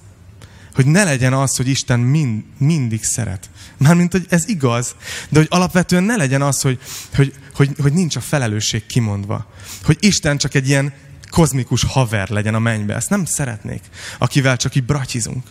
Hogy ne legyen az, hogy Isten mind, mindig szeret. Mármint, hogy ez igaz, de hogy alapvetően ne legyen az, hogy, hogy, hogy, hogy nincs a felelősség kimondva. Hogy Isten csak egy ilyen kozmikus haver legyen a mennybe. Ezt nem szeretnék, akivel csak így bratyizunk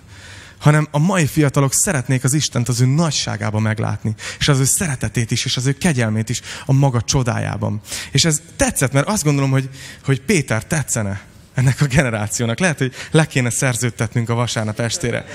hanem a mai fiatalok szeretnék az Istent az ő nagyságában meglátni, és az ő szeretetét is, és az ő kegyelmét is a maga csodájában. És ez tetszett, mert azt gondolom, hogy, hogy Péter tetszene ennek a generációnak. Lehet, hogy le kéne szerződtetnünk a vasárnap estére.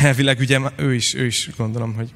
Elvileg ugye ő is, ő is gondolom, hogy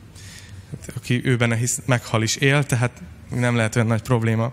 aki ő benne hisz, meghal is él, tehát nem lehet olyan nagy probléma.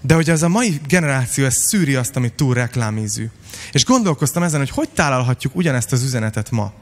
De hogy ez a mai generáció, ez szűri azt, amit túl reklámízű. És gondolkoztam ezen, hogy hogy találhatjuk ugyanezt az üzenetet ma.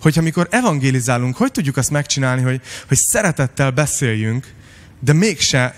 Hogyha mikor evangélizálunk, hogy tudjuk azt megcsinálni, hogy, hogy szeretettel beszéljünk, de mégse,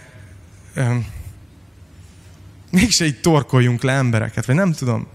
um, mégse így torkoljunk le embereket, vagy nem tudom.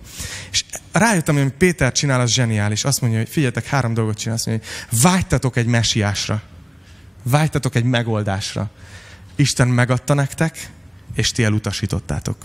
És rájöttem, hogy Péter csinál, az zseniális. Azt mondja, hogy figyeljetek, három dolgot csinál. Azt mondja, hogy vágytatok egy mesiásra. Vágytatok egy megoldásra. Isten megadta nektek, és ti elutasítottátok.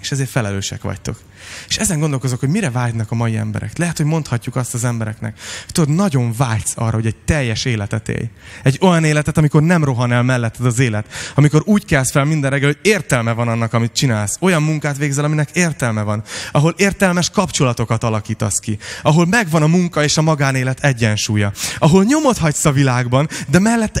És ezért felelősek vagytok. És ezen gondolkozok, hogy mire vágynak a mai emberek. Lehet, hogy mondhatjuk azt az embereknek, hogy tudod, nagyon vágysz arra, hogy egy teljes életet élj. Egy olyan életet, amikor nem rohan el melletted az élet. Amikor úgy kelsz fel minden reggel, hogy értelme van annak, amit csinálsz. Olyan munkát végzel, aminek értelme van. Ahol értelmes kapcsolatokat alakítasz ki. Ahol megvan a munka és a magánélet egyensúlya. Ahol nyomot hagysz a világban, de mellette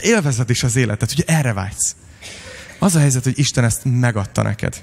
élvezed is az életet. Ugye erre vágysz. Az a helyzet, hogy Isten ezt megadta neked.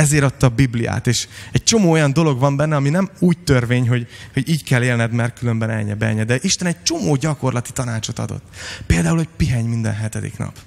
Ezért adta a Bibliát, és egy csomó olyan dolog van benne, ami nem úgy törvény, hogy, hogy így kell élned, mert különben elnye, benye. De Isten egy csomó gyakorlati tanácsot adott. Például, hogy pihenj minden hetedik nap.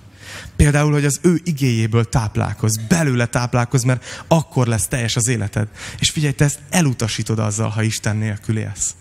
Például, hogy az ő igéjéből táplálkoz, belőle táplálkoz, mert akkor lesz teljes az életed. És figyelj, te ezt elutasítod azzal, ha Isten nélkül élsz.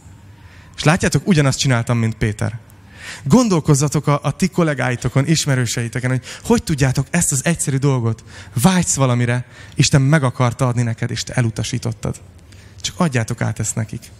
És látjátok, ugyanazt csináltam, mint Péter. Gondolkozzatok a, a ti kollégáitokon, ismerőseiteken, hogy hogy tudjátok ezt az egyszerű dolgot. Vágysz valamire, Isten meg akarta adni neked, és te elutasítottad. Csak adjátok át ezt nekik.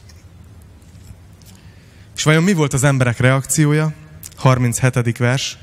És vajon mi volt az emberek reakciója? 37. vers.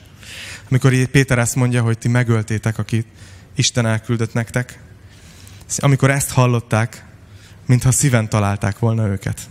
Amikor Péter ezt mondja, hogy ti megöltétek, akit Isten elküldött nektek. Amikor ezt hallották, mintha szíven találták volna őket.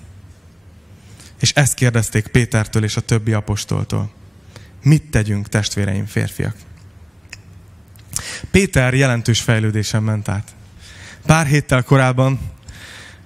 És ezt kérdezték Pétertől és a többi apostoltól. Mit tegyünk, testvéreim, férfiak? Péter jelentős fejlődésen ment át. Pár héttel korábban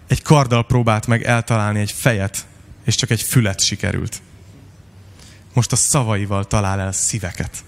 egy karddal próbált meg eltalálni egy fejet, és csak egy fület sikerült. Most a szavaival talál el szíveket.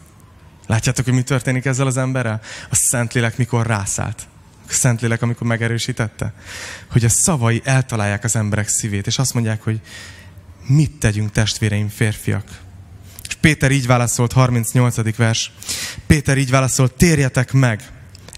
Látjátok, hogy mi történik ezzel az emberrel? A Szentlélek mikor rászállt. A Szentlélek, amikor megerősítette. Hogy a szavai eltalálják az emberek szívét, és azt mondják, hogy mit tegyünk testvéreim férfiak? És Péter így válaszolt, 38. vers. Péter így válaszolt, térjetek meg,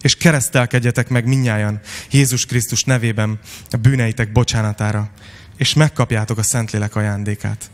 és keresztelkedjetek meg minnyájan Jézus Krisztus nevében a bűneitek bocsánatára, és megkapjátok a Szentlélek ajándékát.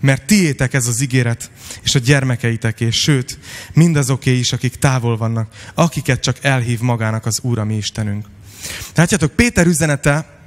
Mert tiétek ez az ígéret, és a gyermekeitek, és sőt, mindazoké is, akik távol vannak, akiket csak elhív magának az Úr, a mi Istenünk. Látjátok, Péter üzenete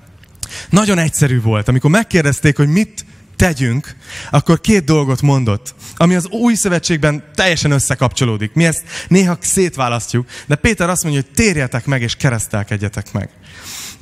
nagyon egyszerű volt. Amikor megkérdezték, hogy mit tegyünk, akkor két dolgot mondott, ami az új szövetségben teljesen összekapcsolódik. Mi ezt néha szétválasztjuk, de Péter azt mondja, hogy térjetek meg és keresztelkedjetek meg.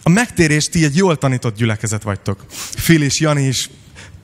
A megtérést ti egy jól tanított gyülekezet vagytok. Phil és Jani is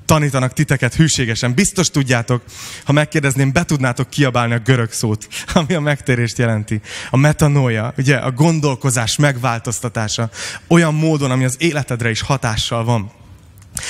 tanítanak titeket hűségesen. Biztos tudjátok, ha megkérdezném, be tudnátok kiabálni a görög szót, ami a megtérést jelenti. A metanója, ugye a gondolkozás megváltoztatása, olyan módon, ami az életedre is hatással van.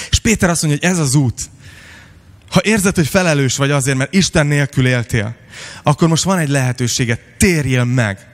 És Péter azt mondja, hogy ez az út. Ha érzed, hogy felelős vagy azért, mert Isten nélkül éltél, akkor most van egy lehetőséget, térjél meg.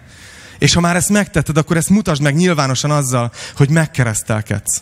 És ha már ezt megtetted, akkor ezt mutasd meg nyilvánosan azzal, hogy megkeresztelkedsz.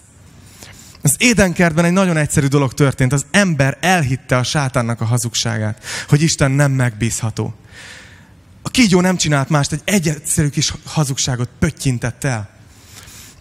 Az édenkertben egy nagyon egyszerű dolog történt. Az ember elhitte a sátánnak a hazugságát, hogy Isten nem megbízható. A kígyó nem csinált mást, egy egyszerű kis hazugságot pöttyintett el.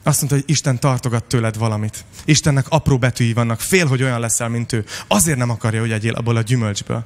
Azt mondta, hogy Isten tartogat tőled valamit. Istennek apró betűi vannak. Fél, hogy olyan leszel, mint ő. Azért nem akarja, hogy egyél abból a gyümölcsből.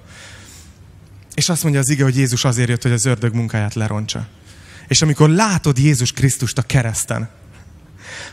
És azt mondja az ige, hogy Jézus azért jött, hogy az ördög munkáját lerontsa. És amikor látod Jézus Krisztust a kereszten,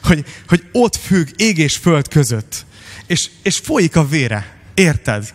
hogy, hogy ott függ ég és föld között, és, és folyik a vére, érted?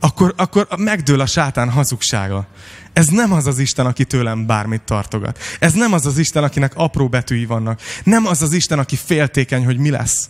Akkor, akkor megdől a sátán hazugsága. Ez nem az az Isten, aki tőlem bármit tartogat. Ez nem az az Isten, akinek apró betűi vannak. Nem az az Isten, aki féltékeny, hogy mi lesz,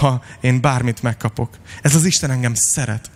ha én bármit megkapok. Ez az Isten engem szeret.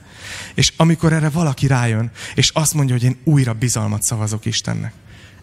És amikor erre valaki rájön, és azt mondja, hogy én újra bizalmat szavazok Istennek,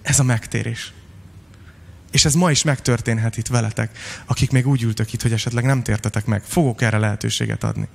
ez a megtérés. És ez ma is megtörténhet itt veletek, akik még úgy ültök itt, hogy esetleg nem tértetek meg. Fogok erre lehetőséget adni.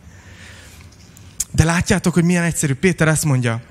De látjátok, hogy milyen egyszerű. Péter ezt mondja,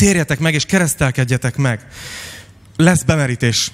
térjetek meg és keresztelkedjetek meg. Lesz bemerítés.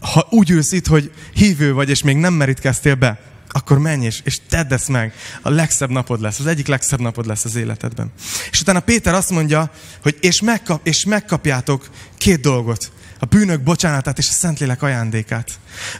Ha úgy ülsz itt, hogy hívő vagy, és még nem merítkeztél be, akkor menj és, és tedd ezt meg. A legszebb napod lesz, az egyik legszebb napod lesz az életedben. És utána Péter azt mondja, hogy és, megkap, és megkapjátok két dolgot a bűnök bocsánatát és a Szentlélek ajándékát.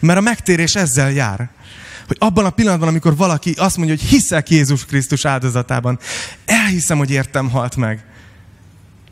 Mert a megtérés ezzel jár. Hogy abban a pillanatban, amikor valaki azt mondja, hogy hiszek Jézus Krisztus áldozatában, elhiszem, hogy értem halt meg.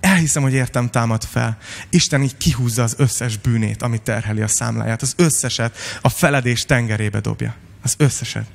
Elhiszem, hogy értem támad fel. Isten így kihúzza az összes bűnét, ami terheli a számláját. Az összeset a feledés tengerébe dobja. Az összeset.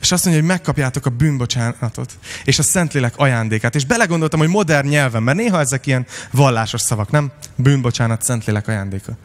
És azt mondja, hogy megkapjátok a bűnbocsánatot, és a Szentlélek ajándékát. És belegondoltam, hogy modern nyelven, mert néha ezek ilyen vallásos szavak, nem? Bűnbocsánat, Szentlélek ajándéka.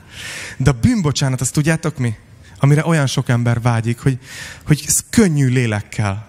De a bűnbocsánat, azt tudjátok mi? Amire olyan sok ember vágyik, hogy, hogy könnyű lélekkel,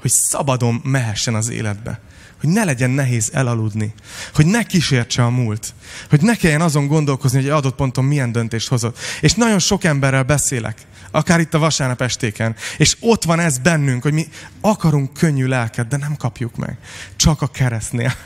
hogy szabadon mehessen az életbe hogy ne legyen nehéz elaludni, hogy ne kísértse a múlt, hogy ne kelljen azon gondolkozni, hogy egy adott ponton milyen döntést hozott. És nagyon sok emberrel beszélek, akár itt a vasárnap estéken, és ott van ez bennünk, hogy mi akarunk könnyű lelket, de nem kapjuk meg. Csak a keresztnél.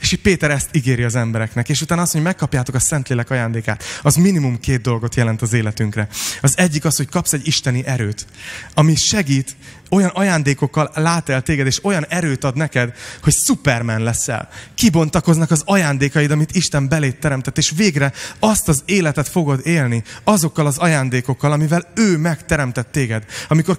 És itt Péter ezt ígéri az embereknek, és utána azt mondja, hogy megkapjátok a Szentlélek ajándékát. Az minimum két dolgot jelent az életünkre. Az egyik az, hogy kapsz egy isteni erőt, ami segít olyan ajándékokkal lát el téged, és olyan erőt ad neked, hogy Superman leszel. Kibontakoznak az ajándékaid, amit Isten belét teremtett, és végre azt az életet fogod élni, azokkal az ajándékokkal, amivel ő megteremtett téged. Amikor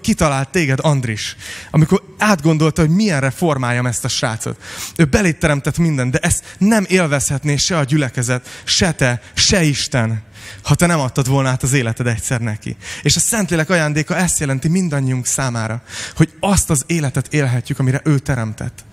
kitalált téged Andris, amikor átgondolta, hogy milyen formáljam ezt a srácot. Ő belét teremtett minden, de ezt nem élvezhetné se a gyülekezet, se te, se Isten ha te nem adtad volna át az életed egyszer neki. És a Szentlélek ajándéka ezt jelenti mindannyiunk számára, hogy azt az életet élhetjük, amire ő teremtett.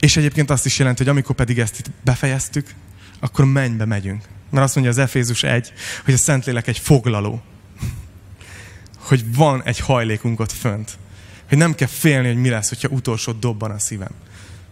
És egyébként azt is jelenti, hogy amikor pedig ezt itt befejeztük, akkor mennybe megyünk. Mert azt mondja az Efézus 1, hogy a Szentlélek egy foglaló. Hogy van egy hajlékunk ott fönt. Hogy nem kell félni, hogy mi lesz, hogyha utolsó dobban a szívem.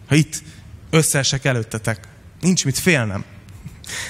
Ha itt összeesek előttetek, nincs mit félnem.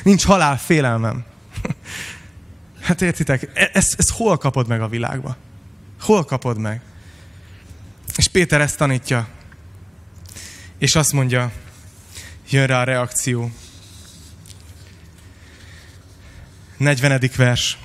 Nincs halál félelmem. Hát értitek, e- ezt, ezt hol kapod meg a világba? Hol kapod meg? És Péter ezt tanítja. És azt mondja, jön rá a reakció. 40. vers.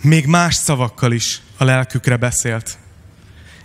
Még más szavakkal is a lelkükre beszélt.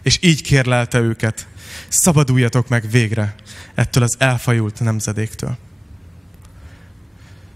És így kérlelte őket. Szabaduljatok meg végre ettől az elfajult nemzedéktől.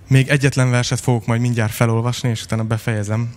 Még egyetlen verset fogok majd mindjárt felolvasni, és utána befejezem.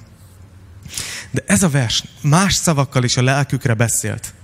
De ez a vers más szavakkal is a lelkükre beszélt,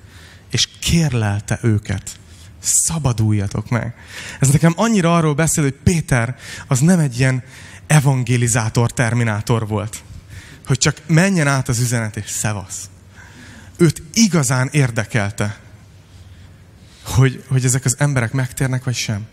és kérlelte őket. Szabaduljatok meg. Ez nekem annyira arról beszél, hogy Péter az nem egy ilyen evangelizátor, terminátor volt. Hogy csak menjen át az üzenet, és szevasz. Őt igazán érdekelte, hogy, hogy ezek az emberek megtérnek, vagy sem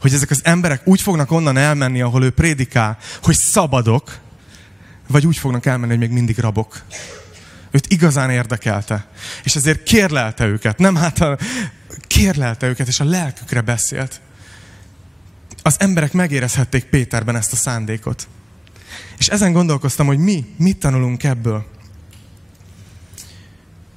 hogy ezek az emberek úgy fognak onnan elmenni, ahol ő prédikál, hogy szabadok, vagy úgy fognak elmenni, hogy még mindig rabok. Őt igazán érdekelte. És ezért kérlelte őket, nem hát a, kérlelte őket, és a lelkükre beszélt. Az emberek megérezhették Péterben ezt a szándékot. És ezen gondolkoztam, hogy mi, mit tanulunk ebből.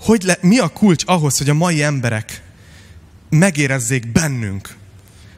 Hogy le, mi a kulcs ahhoz, hogy a mai emberek megérezzék bennünk,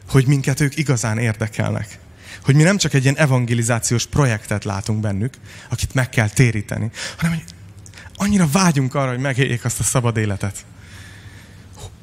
hogy minket ők igazán érdekelnek. Hogy mi nem csak egy ilyen evangelizációs projektet látunk bennük, akit meg kell téríteni, hanem hogy annyira vágyunk arra, hogy megéljék azt a szabad életet.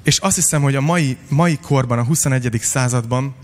És azt hiszem, hogy a mai, mai korban, a 21. században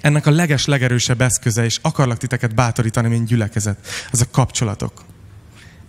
ennek a leges, legerősebb eszköze, és akarlak titeket bátorítani, mint gyülekezet, az a kapcsolatok.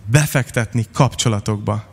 Befektetni kapcsolatokba.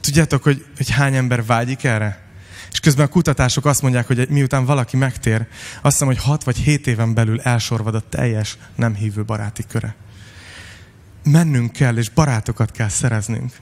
Tudjátok, hogy, hogy hány ember vágyik erre? És közben a kutatások azt mondják, hogy miután valaki megtér, azt hiszem, hogy 6 vagy 7 éven belül elsorvad a teljes nem hívő baráti köre. Mennünk kell, és barátokat kell szereznünk.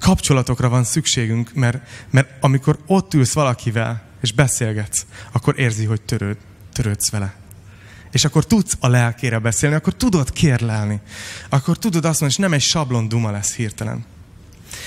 Kapcsolatokra van szükségünk, mert, mert amikor ott ülsz valakivel, és beszélgetsz, akkor érzi, hogy törőd, törődsz vele. És akkor tudsz a lelkére beszélni, akkor tudod kérlelni. Akkor tudod azt mondani, és nem egy sablon duma lesz hirtelen.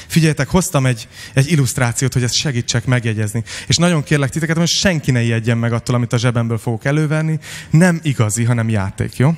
Figyeljetek, hoztam egy, egy illusztrációt, hogy ezt segítsek megjegyezni. És nagyon kérlek titeket, hogy senki ne ijedjen meg attól, amit a zsebemből fogok elővenni. Nem igazi, hanem játék, jó?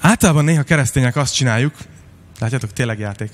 Általában néha keresztények azt csináljuk, látjátok, tényleg játék.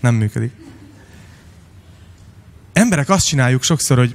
Nem működik. Emberek azt csináljuk sokszor, hogy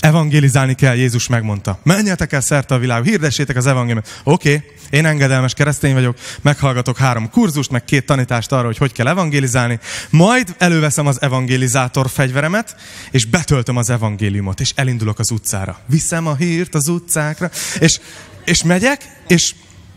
Evangélizálni kell, Jézus megmondta. Menjetek el szerte a világ, hirdessétek az evangéliumot. Oké, okay, én engedelmes keresztény vagyok, meghallgatok három kurzust, meg két tanítást arra, hogy hogy kell evangélizálni. Majd előveszem az evangélizátor fegyveremet, és betöltöm az evangéliumot, és elindulok az utcára. Viszem a hírt az utcákra, és, és megyek, és,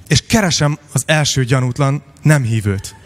és keresem az első gyanútlan nem hívőt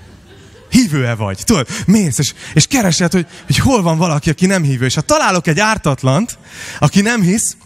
hívő-e vagy? Tudod, mész, és, és keresed, hogy, hogy hol van valaki, aki nem hívő. És ha találok egy ártatlant, aki nem hisz,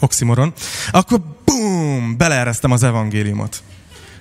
oximoron, akkor bum, beleereztem az evangéliumot.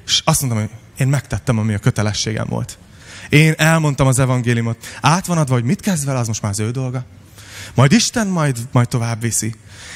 És azt mondtam, hogy én megtettem, ami a kötelességem volt. Én elmondtam az evangéliumot. Át van adva, hogy mit kezd vele, az most már az ő dolga. Majd Isten majd, majd tovább viszi.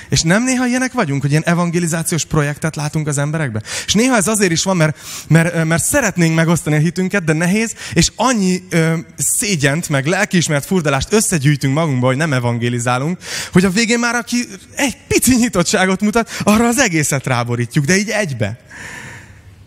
És nem néha ilyenek vagyunk, hogy ilyen evangelizációs projektet látunk az emberekbe? És néha ez azért is van, mert, mert, mert szeretnénk megosztani a hitünket, de nehéz, és annyi ö, szégyent, meg lelkiismert furdalást összegyűjtünk magunkba, hogy nem evangelizálunk, hogy a végén már aki egy pici nyitottságot mutat, arra az egészet ráborítjuk, de így egybe.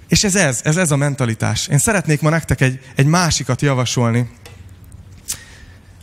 És ez ez, ez ez a mentalitás. Én szeretnék ma nektek egy, egy másikat javasolni,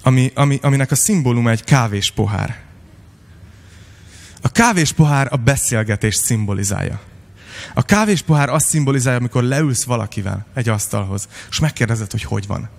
ami, ami, aminek a szimbóluma egy kávés pohár. A kávés pohár a beszélgetés szimbolizálja. A kávés pohár azt szimbolizálja, amikor leülsz valakivel egy asztalhoz, és megkérdezed, hogy hogy van.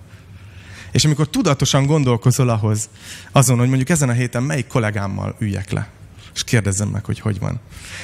És amikor tudatosan gondolkozol ahhoz, azon, hogy mondjuk ezen a héten melyik kollégámmal üljek le, és kérdezzem meg, hogy hogy van.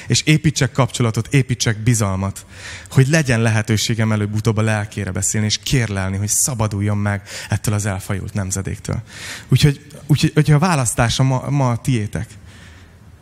És építsek kapcsolatot, építsek bizalmat, hogy legyen lehetőségem előbb-utóbb a lelkére beszélni, és kérlelni, hogy szabaduljon meg ettől az elfajult nemzedéktől. Úgyhogy, úgyhogy hogyha a választása ma, ma a tiétek,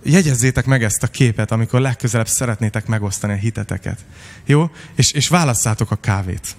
jegyezzétek meg ezt a képet, amikor legközelebb szeretnétek megosztani a hiteteket. Jó? És, és válasszátok a kávét.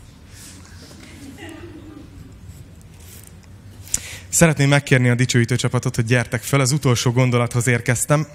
Szeretném megkérni a dicsőítő csapatot, hogy gyertek fel, az utolsó gondolathoz érkeztem,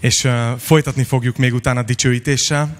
és folytatni fogjuk még utána a dicsőítéssel.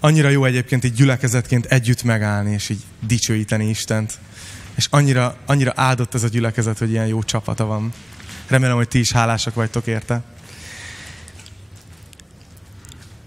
Annyira jó egyébként így gyülekezetként együtt megállni, és így dicsőíteni Istent. És annyira, annyira áldott ez a gyülekezet, hogy ilyen jó csapata van. Remélem, hogy ti is hálásak vagytok érte.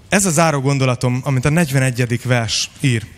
Ez a záró gondolatom, amit a 41. vers ír.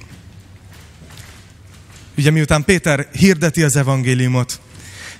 Ugye miután Péter hirdeti az evangéliumot,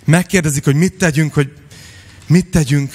megkérdezik, hogy mit tegyünk, hogy mit tegyünk,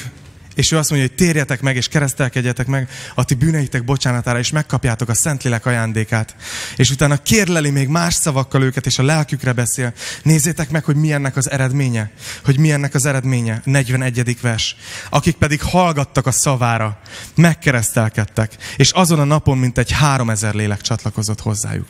és ő azt mondja, hogy térjetek meg, és keresztelkedjetek meg a ti bűneitek bocsánatára, és megkapjátok a Szentlélek ajándékát. És utána kérleli még más szavakkal őket, és a lelkükre beszél. Nézzétek meg, hogy mi ennek az eredménye. Hogy mi ennek az eredménye. 41. vers. Akik pedig hallgattak a szavára, megkeresztelkedtek, és azon a napon mint egy három ezer lélek csatlakozott hozzájuk.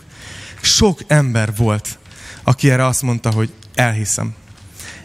Sok ember volt, aki erre azt mondta, hogy elhiszem.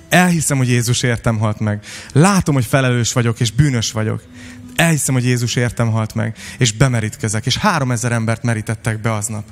Elhiszem, hogy Jézus értem halt meg. Látom, hogy felelős vagyok, és bűnös vagyok. Elhiszem, hogy Jézus értem halt meg, és bemerítkezek. És három ezer embert merítettek be aznap.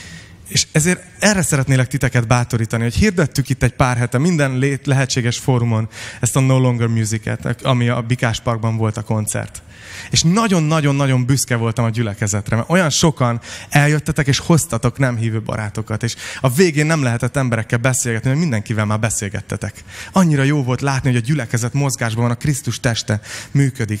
És ezért erre szeretnélek titeket bátorítani, hogy hirdettük itt egy pár hete minden lehetséges fórumon ezt a No Longer Music-et, ami a Bikás Parkban volt a koncert. És nagyon-nagyon-nagyon büszke voltam a gyülekezetre, mert olyan sokan eljöttetek és hoztatok nem hívő barátokat, és a végén nem lehetett emberekkel beszélgetni, mert mindenkivel már beszélgettetek. Annyira jó volt látni, hogy a gyülekezet mozgásban van, a Krisztus teste működik.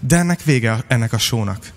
De ennek vége ennek a sónak.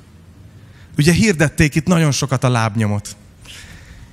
Ugye hirdették itt nagyon sokat a lábnyomot.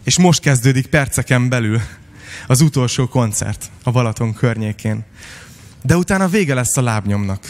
És most kezdődik perceken belül az utolsó koncert a Balaton környékén. De utána vége lesz a lábnyomnak.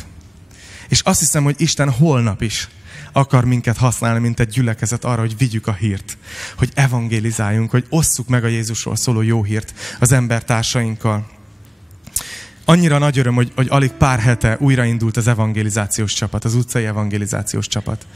És azt hiszem, hogy Isten holnap is akar minket használni, mint egy gyülekezet arra, hogy vigyük a hírt, hogy evangélizáljunk, hogy osszuk meg a Jézusról szóló jó hírt az embertársainkkal. Annyira nagy öröm, hogy, hogy alig pár hete újraindult az evangelizációs csapat, az utcai evangelizációs csapat.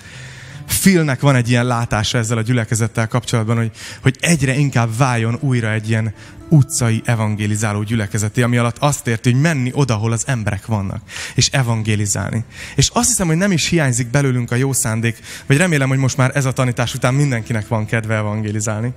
Philnek van egy ilyen látása ezzel a gyülekezettel kapcsolatban, hogy, hogy egyre inkább váljon újra egy ilyen utcai evangélizáló gyülekezeti, ami alatt azt érti, hogy menni oda, ahol az emberek vannak, és evangélizálni. És azt hiszem, hogy nem is hiányzik belőlünk a jó szándék, vagy remélem, hogy most már ez a tanítás után mindenkinek van kedve evangélizálni.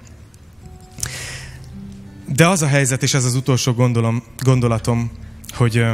De az a helyzet, és ez az utolsó gondolom, gondolatom, hogy,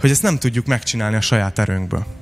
hogy ezt nem tudjuk megcsinálni a saját erőnkből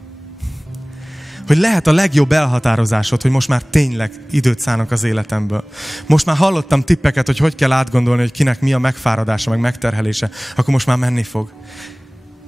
hogy lehet a legjobb elhatározásod, hogy most már tényleg időt szánok az életemből. Most már hallottam tippeket, hogy hogy kell átgondolni, hogy kinek mi a megfáradása, meg megterhelése, akkor most már menni fog.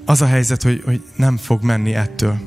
Az a helyzet, hogy, hogy nem fog menni ettől.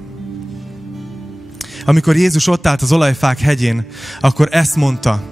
Amikor Jézus ott állt az olajfák hegyén, akkor ezt mondta,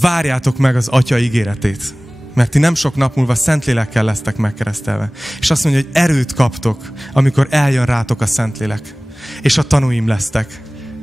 várjátok meg az Atya ígéretét mert ti nem sok nap múlva Szentlélekkel lesztek megkeresztelve. És azt mondja, hogy erőt kaptok, amikor eljön rátok a Szentlélek. És a tanúim lesztek.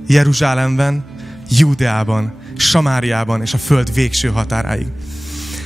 Jeruzsálemben, Júdeában, Samáriában és a föld végső határáig.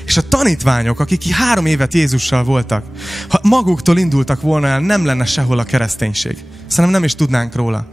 És a tanítványok, akik három évet Jézussal voltak, ha maguktól indultak volna el, nem lenne sehol a kereszténység. Szerintem nem is tudnánk róla.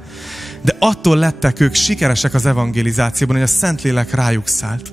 De attól lettek ők sikeresek az evangelizációban, hogy a Szentlélek rájuk szállt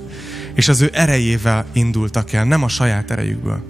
és az ő erejével indultak el, nem a saját erejükből.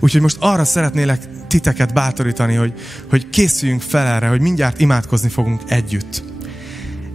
Úgyhogy most arra szeretnélek titeket bátorítani, hogy, hogy készüljünk fel erre, hogy mindjárt imádkozni fogunk együtt.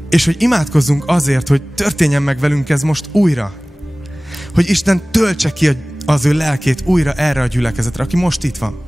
És hogy imádkozzunk azért, hogy történjen meg velünk ez most újra. Hogy Isten töltse ki az ő lelkét újra erre a gyülekezetre, aki most itt van.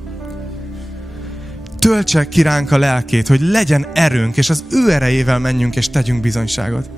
Töltse ki ránk a lelkét, hogy legyen erőnk, és az ő erejével menjünk és tegyünk bizonyságot.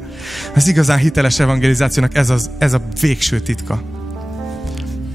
Az igazán hiteles evangelizációnak ez, az, ez a végső titka.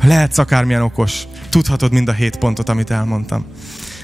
Lehetsz akármilyen okos, tudhatod mind a hét pontot, amit elmondtam.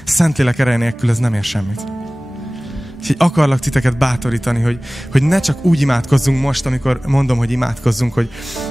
Szentlélek ereje nélkül ez nem ér semmit. Úgyhogy akarlak titeket bátorítani, hogy, hogy ne csak úgy imádkozzunk most, amikor mondom, hogy imádkozzunk, hogy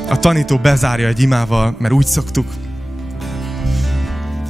a tanító bezárja egy imával, mert úgy szoktuk,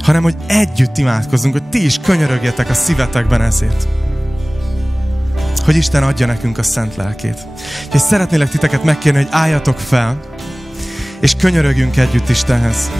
hanem hogy együtt imádkozzunk, hogy ti is könyörögjetek a szívetekben ezért hogy Isten adja nekünk a szent lelkét. Úgyhogy szeretnélek titeket megkérni, hogy álljatok fel, és könyörögjünk együtt Istenhez.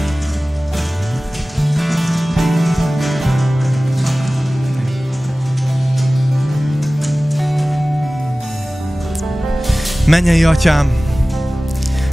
Mennyei atyám,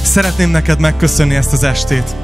szeretném neked megköszönni ezt az estét.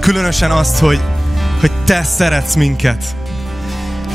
Különösen azt, hogy, hogy te szeretsz minket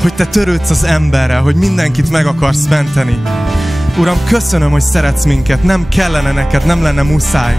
hogy te törődsz az emberrel, hogy mindenkit meg akarsz menteni. Uram, köszönöm, hogy szeretsz minket, nem kellene neked, nem lenne muszáj,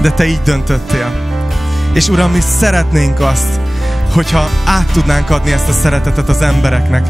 de te így döntöttél. És Uram, mi szeretnénk azt, hogyha át tudnánk adni ezt a szeretetet az embereknek.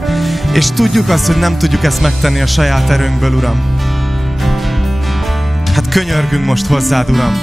És tudjuk azt, hogy nem tudjuk ezt megtenni a saját erőnkből, Uram. Hát könyörgünk most hozzád, Uram.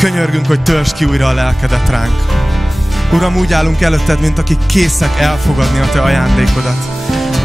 Könyörgünk, hogy töltsd ki újra a lelkedet ránk. Uram, úgy állunk előtted, mint akik készek elfogadni a Te ajándékodat.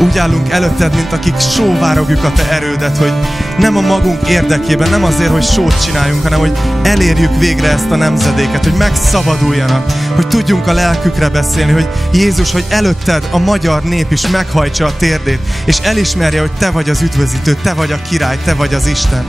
Úgy állunk előtted, mint akik sóvárogjuk a Te erődet, hogy nem a magunk érdekében, nem azért, hogy sót csináljunk, hanem hogy elérjük végre ezt a nemzedéket, hogy megszabaduljanak, hogy tudjunk a lelkükre beszélni, hogy Jézus, hogy előtted a magyar nép is meghajtsa a térdét, és elismerje, hogy Te vagy az üdvözítő, Te vagy a király, Te vagy az Isten.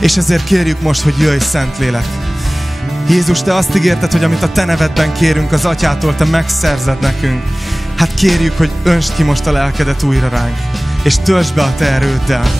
És ezért kérjük most, hogy jöjj Szentlélek. Jézus, Te azt ígérted, hogy amit a Te nevedben kérünk az Atyától, Te megszerzed nekünk. Hát kérjük, hogy önsd ki most a lelkedet újra ránk, és töltsd be a Te erőddel.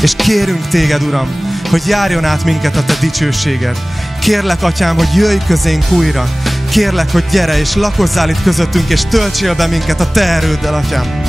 És kérünk Téged, Uram, hogy járjon át minket a Te dicsőséged. Kérlek, Atyám, hogy jöjj közénk újra. Kérlek, hogy gyere és lakozzál itt közöttünk, és töltsél be minket a Te erőddel, Atyám.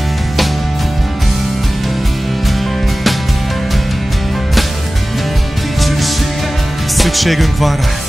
szükségünk van rá.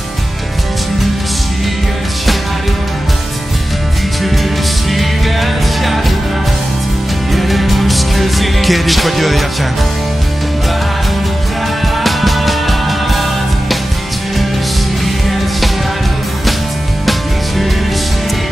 Kérjük, hogy jöjj, Atyám!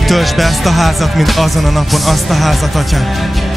Töltsd be ezt a házat, mint azon a napon azt a házat, Atyám.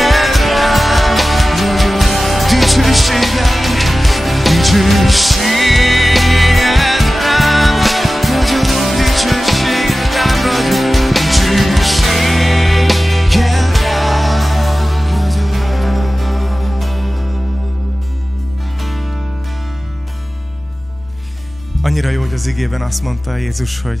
Mondta Jézus, hogy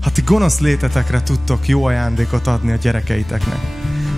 ha ti gonosz létetekre tudtok jó ajándékot adni a gyerekeiteknek,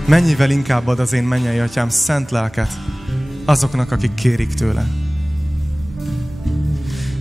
mennyivel inkább ad az én mennyei atyám szent lelket azoknak, akik kérik tőle.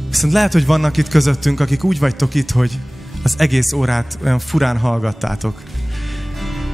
Viszont lehet, hogy vannak itt közöttünk, akik úgy vagytok itt, hogy az egész órát olyan furán hallgattátok.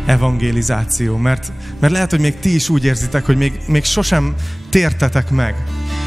Evangelizáció. Mert, mert lehet, hogy még ti is úgy érzitek, hogy még, még sosem tértetek meg.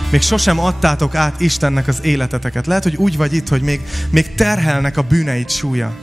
Még sosem adtátok át Istennek az életeteket. Lehet, hogy úgy vagy itt, hogy még, még terhelnek a bűneid súlya.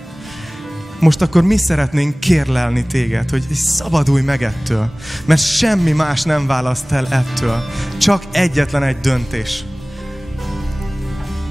Most akkor mi szeretnénk kérlelni téged, hogy szabadulj meg ettől. Mert semmi más nem választ el ettől. Csak egyetlen egy döntés.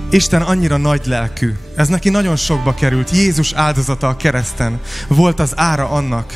Isten annyira nagy lelkű. Ez neki nagyon sokba került. Jézus áldozata a kereszten volt az ára annak,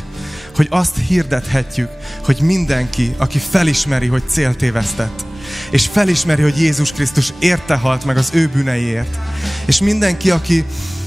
hogy azt hirdethetjük, hogy mindenki, aki felismeri, hogy céltévesztett, és felismeri, hogy Jézus Krisztus érte halt meg az ő bűneiért, és mindenki, aki,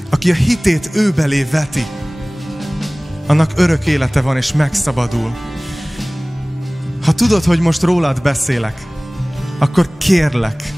aki a hitét ő belé veti, annak örök élete van, és megszabadul. Ha tudod, hogy most rólad beszélek, akkor kérlek,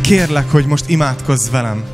kérlek, hogy most imádkozz velem,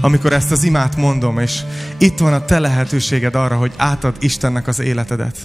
amikor ezt az imát mondom, és itt van a te lehetőséged arra, hogy átad Istennek az életedet.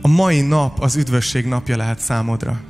A mai nap az üdvösség napja lehet számodra,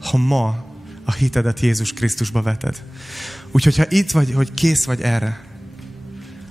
ha ma a hitedet Jézus Krisztusba veted. Úgyhogy ha itt vagy, hogy kész vagy erre,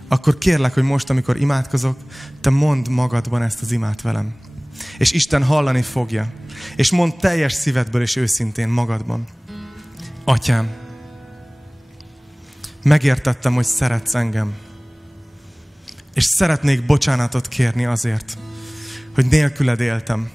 akkor kérlek, hogy most, amikor imádkozok, te mondd magadban ezt az imát velem. És Isten hallani fogja. És mondd teljes szívedből és őszintén magadban. Atyám, megértettem, hogy szeretsz engem. És szeretnék bocsánatot kérni azért, hogy nélküled éltem.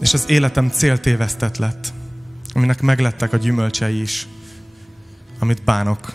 És az életem céltévesztett lett, aminek meglettek a gyümölcsei is, amit bánok.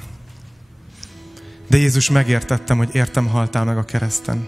De Jézus megértettem, hogy értem haltál meg a kereszten.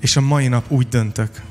És a mai nap úgy döntök,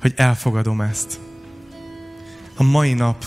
hogy elfogadom ezt. A mai nap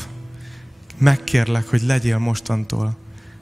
megkérlek, hogy legyél mostantól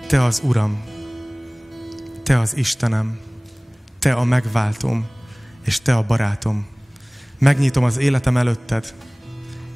te az Uram, te az Istenem, te a megváltom, és te a barátom. Megnyitom az életem előtted.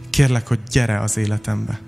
Kérlek, hogy gyere az életembe.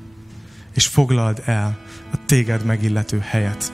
és foglald el a téged megillető helyet.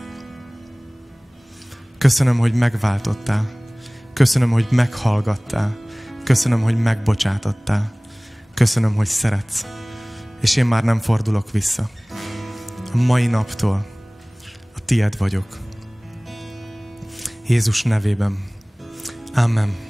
Köszönöm, hogy megváltottál. Köszönöm, hogy meghallgattál. Köszönöm, hogy megbocsátottál. Köszönöm, hogy szeretsz. És én már nem fordulok vissza. A mai naptól a tied vagyok. Jézus nevében. Amen.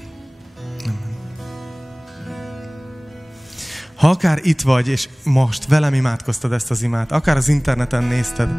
Ha akár itt vagy, és most velem imádkoztad ezt az imát, akár az interneten nézted,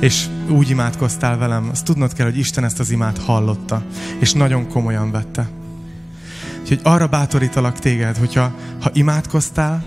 és úgy imádkoztál velem, azt tudnod kell, hogy Isten ezt az imát hallotta, és nagyon komolyan vette. Úgyhogy arra bátorítalak téged, hogyha ha imádkoztál,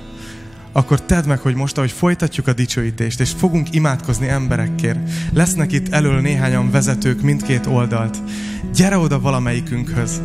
akkor tedd meg, hogy most, ahogy folytatjuk a dicsőítést, és fogunk imádkozni emberekért, lesznek itt elől néhányan vezetők mindkét oldalt. Gyere oda valamelyikünkhöz,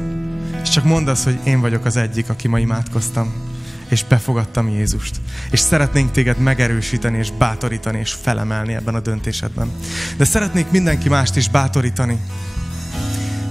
és csak mondd azt, hogy én vagyok az egyik, aki ma imádkoztam, és befogadtam Jézust. És szeretnénk téged megerősíteni, és bátorítani, és felemelni ebben a döntésedben. De szeretnék mindenki mást is bátorítani,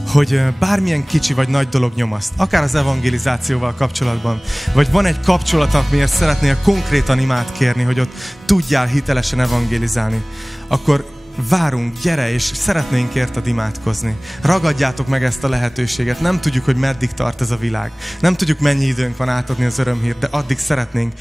hogy bármilyen kicsi vagy nagy dolog nyomaszt, akár az evangelizációval kapcsolatban, vagy van egy kapcsolat, miért szeretnél konkrétan imát kérni, hogy ott tudjál hitelesen evangelizálni, akkor várunk, gyere, és szeretnénk érted imádkozni. Ragadjátok meg ezt a lehetőséget. Nem tudjuk, hogy meddig tart ez a világ. Nem tudjuk, mennyi időnk van átadni az örömhírt, de addig szeretnénk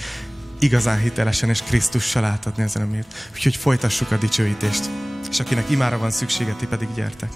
igazán hitelesen és Krisztussal átadni az örömhírt. Úgyhogy folytassuk a dicsőítést. És akinek imára van szüksége, ti pedig gyertek.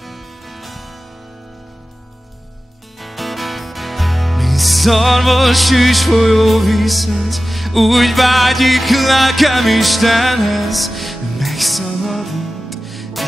Szarvas is folyó vízhez, úgy vágyik lelkem Istenhez. Ő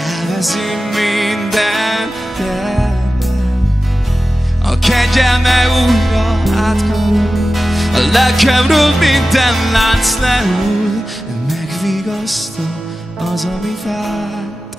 elveszi minden terhet. A kegyelme újra átkarol, a lelkemről minden lánc lehull. Megvigasztal az, ami fájt,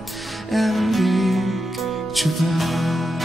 emlék csupán.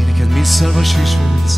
Éneked mi szarvas is volt,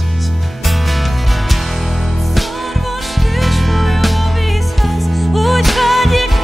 Szarvas vízhez, úgy vágyik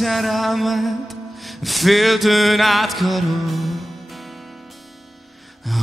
szerelmet féltőn átkarol.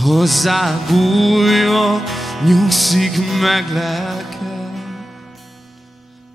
Hozzá bújva nyugszik meg lelkem.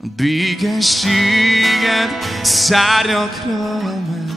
A békességed szárnyakra emel.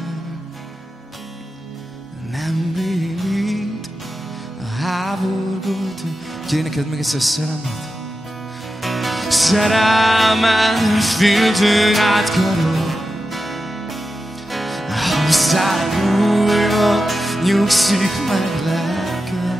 Nem bénít a háborút. Gyere neked meg ezt a szerelmet. Szerelmet féltőn átkarol. Újra nyugszik meg lelkem.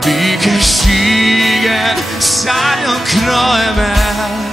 Békességed szárnyakra emel.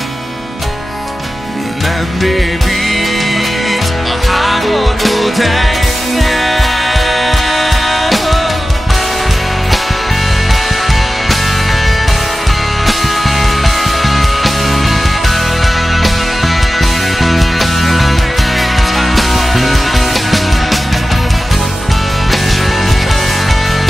Nem rémít a háborút engem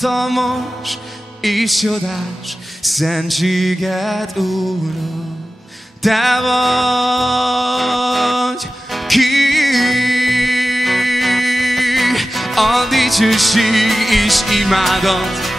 hatalmas és csodás, szentséged, Úram, Te vagy ki a dicsőség és imádat,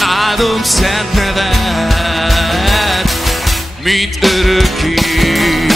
áldom szent neved, mint örökké.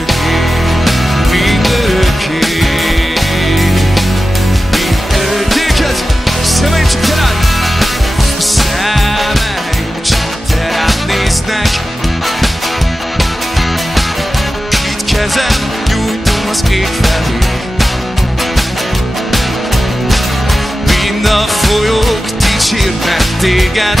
téged.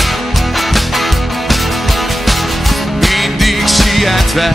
Mindig sietve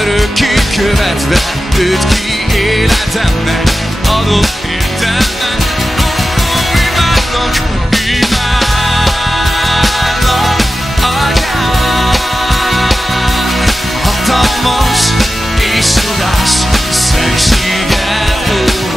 Örökké követve Őt ki életemnek Adott értelmet. Imádnak Hatalmas és tudás, szükséged úr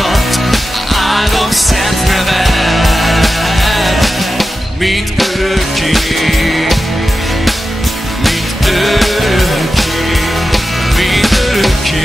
alatt áldom szent neved, mint örökké, mint örökké, mint örökké,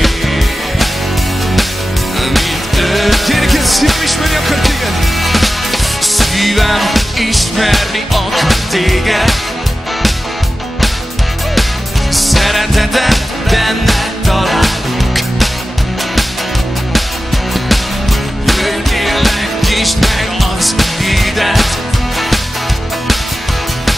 mint örökké. Gyerekek, szívem ismerni akar téged, szívem ismerni akar téged.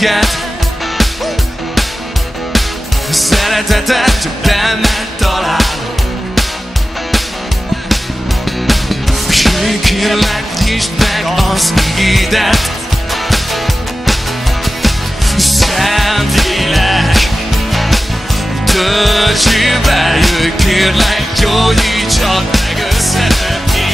get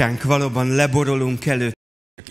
Atyánk, valóban leborolunk előtt,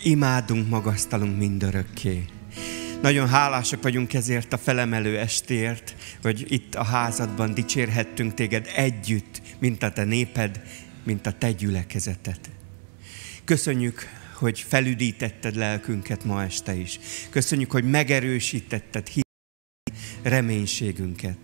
imádunk, magasztalunk mindörökké. Nagyon hálásak vagyunk ezért a felemelő estért, hogy itt a házadban dicsérhettünk téged együtt, mint a te néped, mint a te gyülekezeted. Köszönjük, hogy felüdítetted lelkünket ma este is. Köszönjük, hogy megerősítetted hit reménységünket,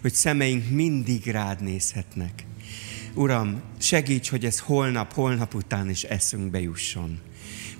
hogy szemeink mindig rád nézhetnek. Uram, segíts, hogy ez holnap, holnap után is eszünkbe jusson.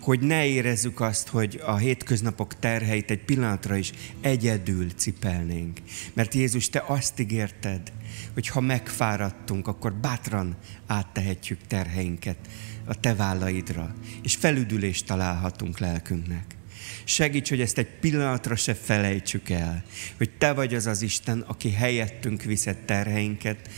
Hogy ne érezzük azt, hogy a hétköznapok terheit egy pillanatra is egyedül cipelnénk. Mert Jézus, Te azt ígérted, hogy ha megfáradtunk, akkor bátran áttehetjük terheinket a Te vállaidra, és felüdülést találhatunk lelkünknek. Segíts, hogy ezt egy pillanatra se felejtsük el, hogy Te vagy az az Isten, aki helyettünk viszed terheinket,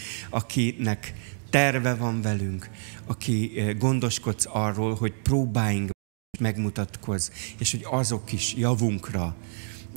akinek terve van velünk, aki eh, gondoskodsz arról, hogy próbáink megmutatkoz, és hogy azok is javunkra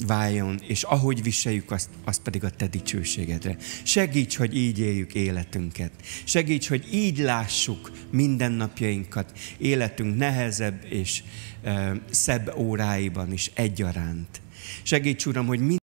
váljon, és ahogy viseljük azt, azt pedig a Te dicsőségedre. Segíts, hogy így éljük életünket. Segíts, hogy így lássuk mindennapjainkat, életünk nehezebb és e, szebb óráiban is egyaránt. Segíts, Uram, hogy mind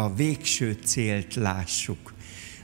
a végső célt lássuk,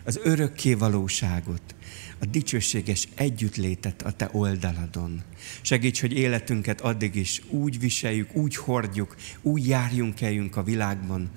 az örökké valóságot, a dicsőséges együttlétet a Te oldaladon. Segíts, hogy életünket addig is úgy viseljük, úgy hordjuk, úgy járjunk eljünk a világban,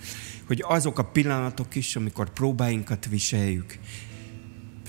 hogy azok a pillanatok is, amikor próbáinkat viseljük,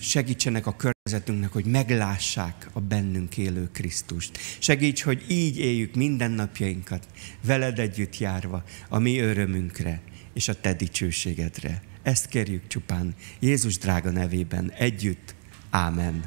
segítsenek a környezetünknek, hogy meglássák a bennünk élő Krisztust. Segíts, hogy így éljük mindennapjainkat, veled együtt járva, a mi örömünkre és a te dicsőségedre. Ezt kérjük csupán Jézus drága nevében együtt. Ámen.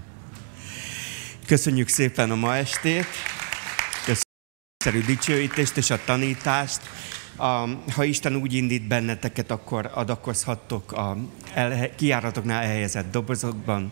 Köszönjük szépen a ma estét, köszönjük a dicsőítést és a tanítást. Ha Isten úgy indít benneteket, akkor adakozhattok a kiáratoknál elhelyezett dobozokban.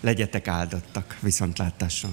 Legyetek áldottak. Viszontlátásra!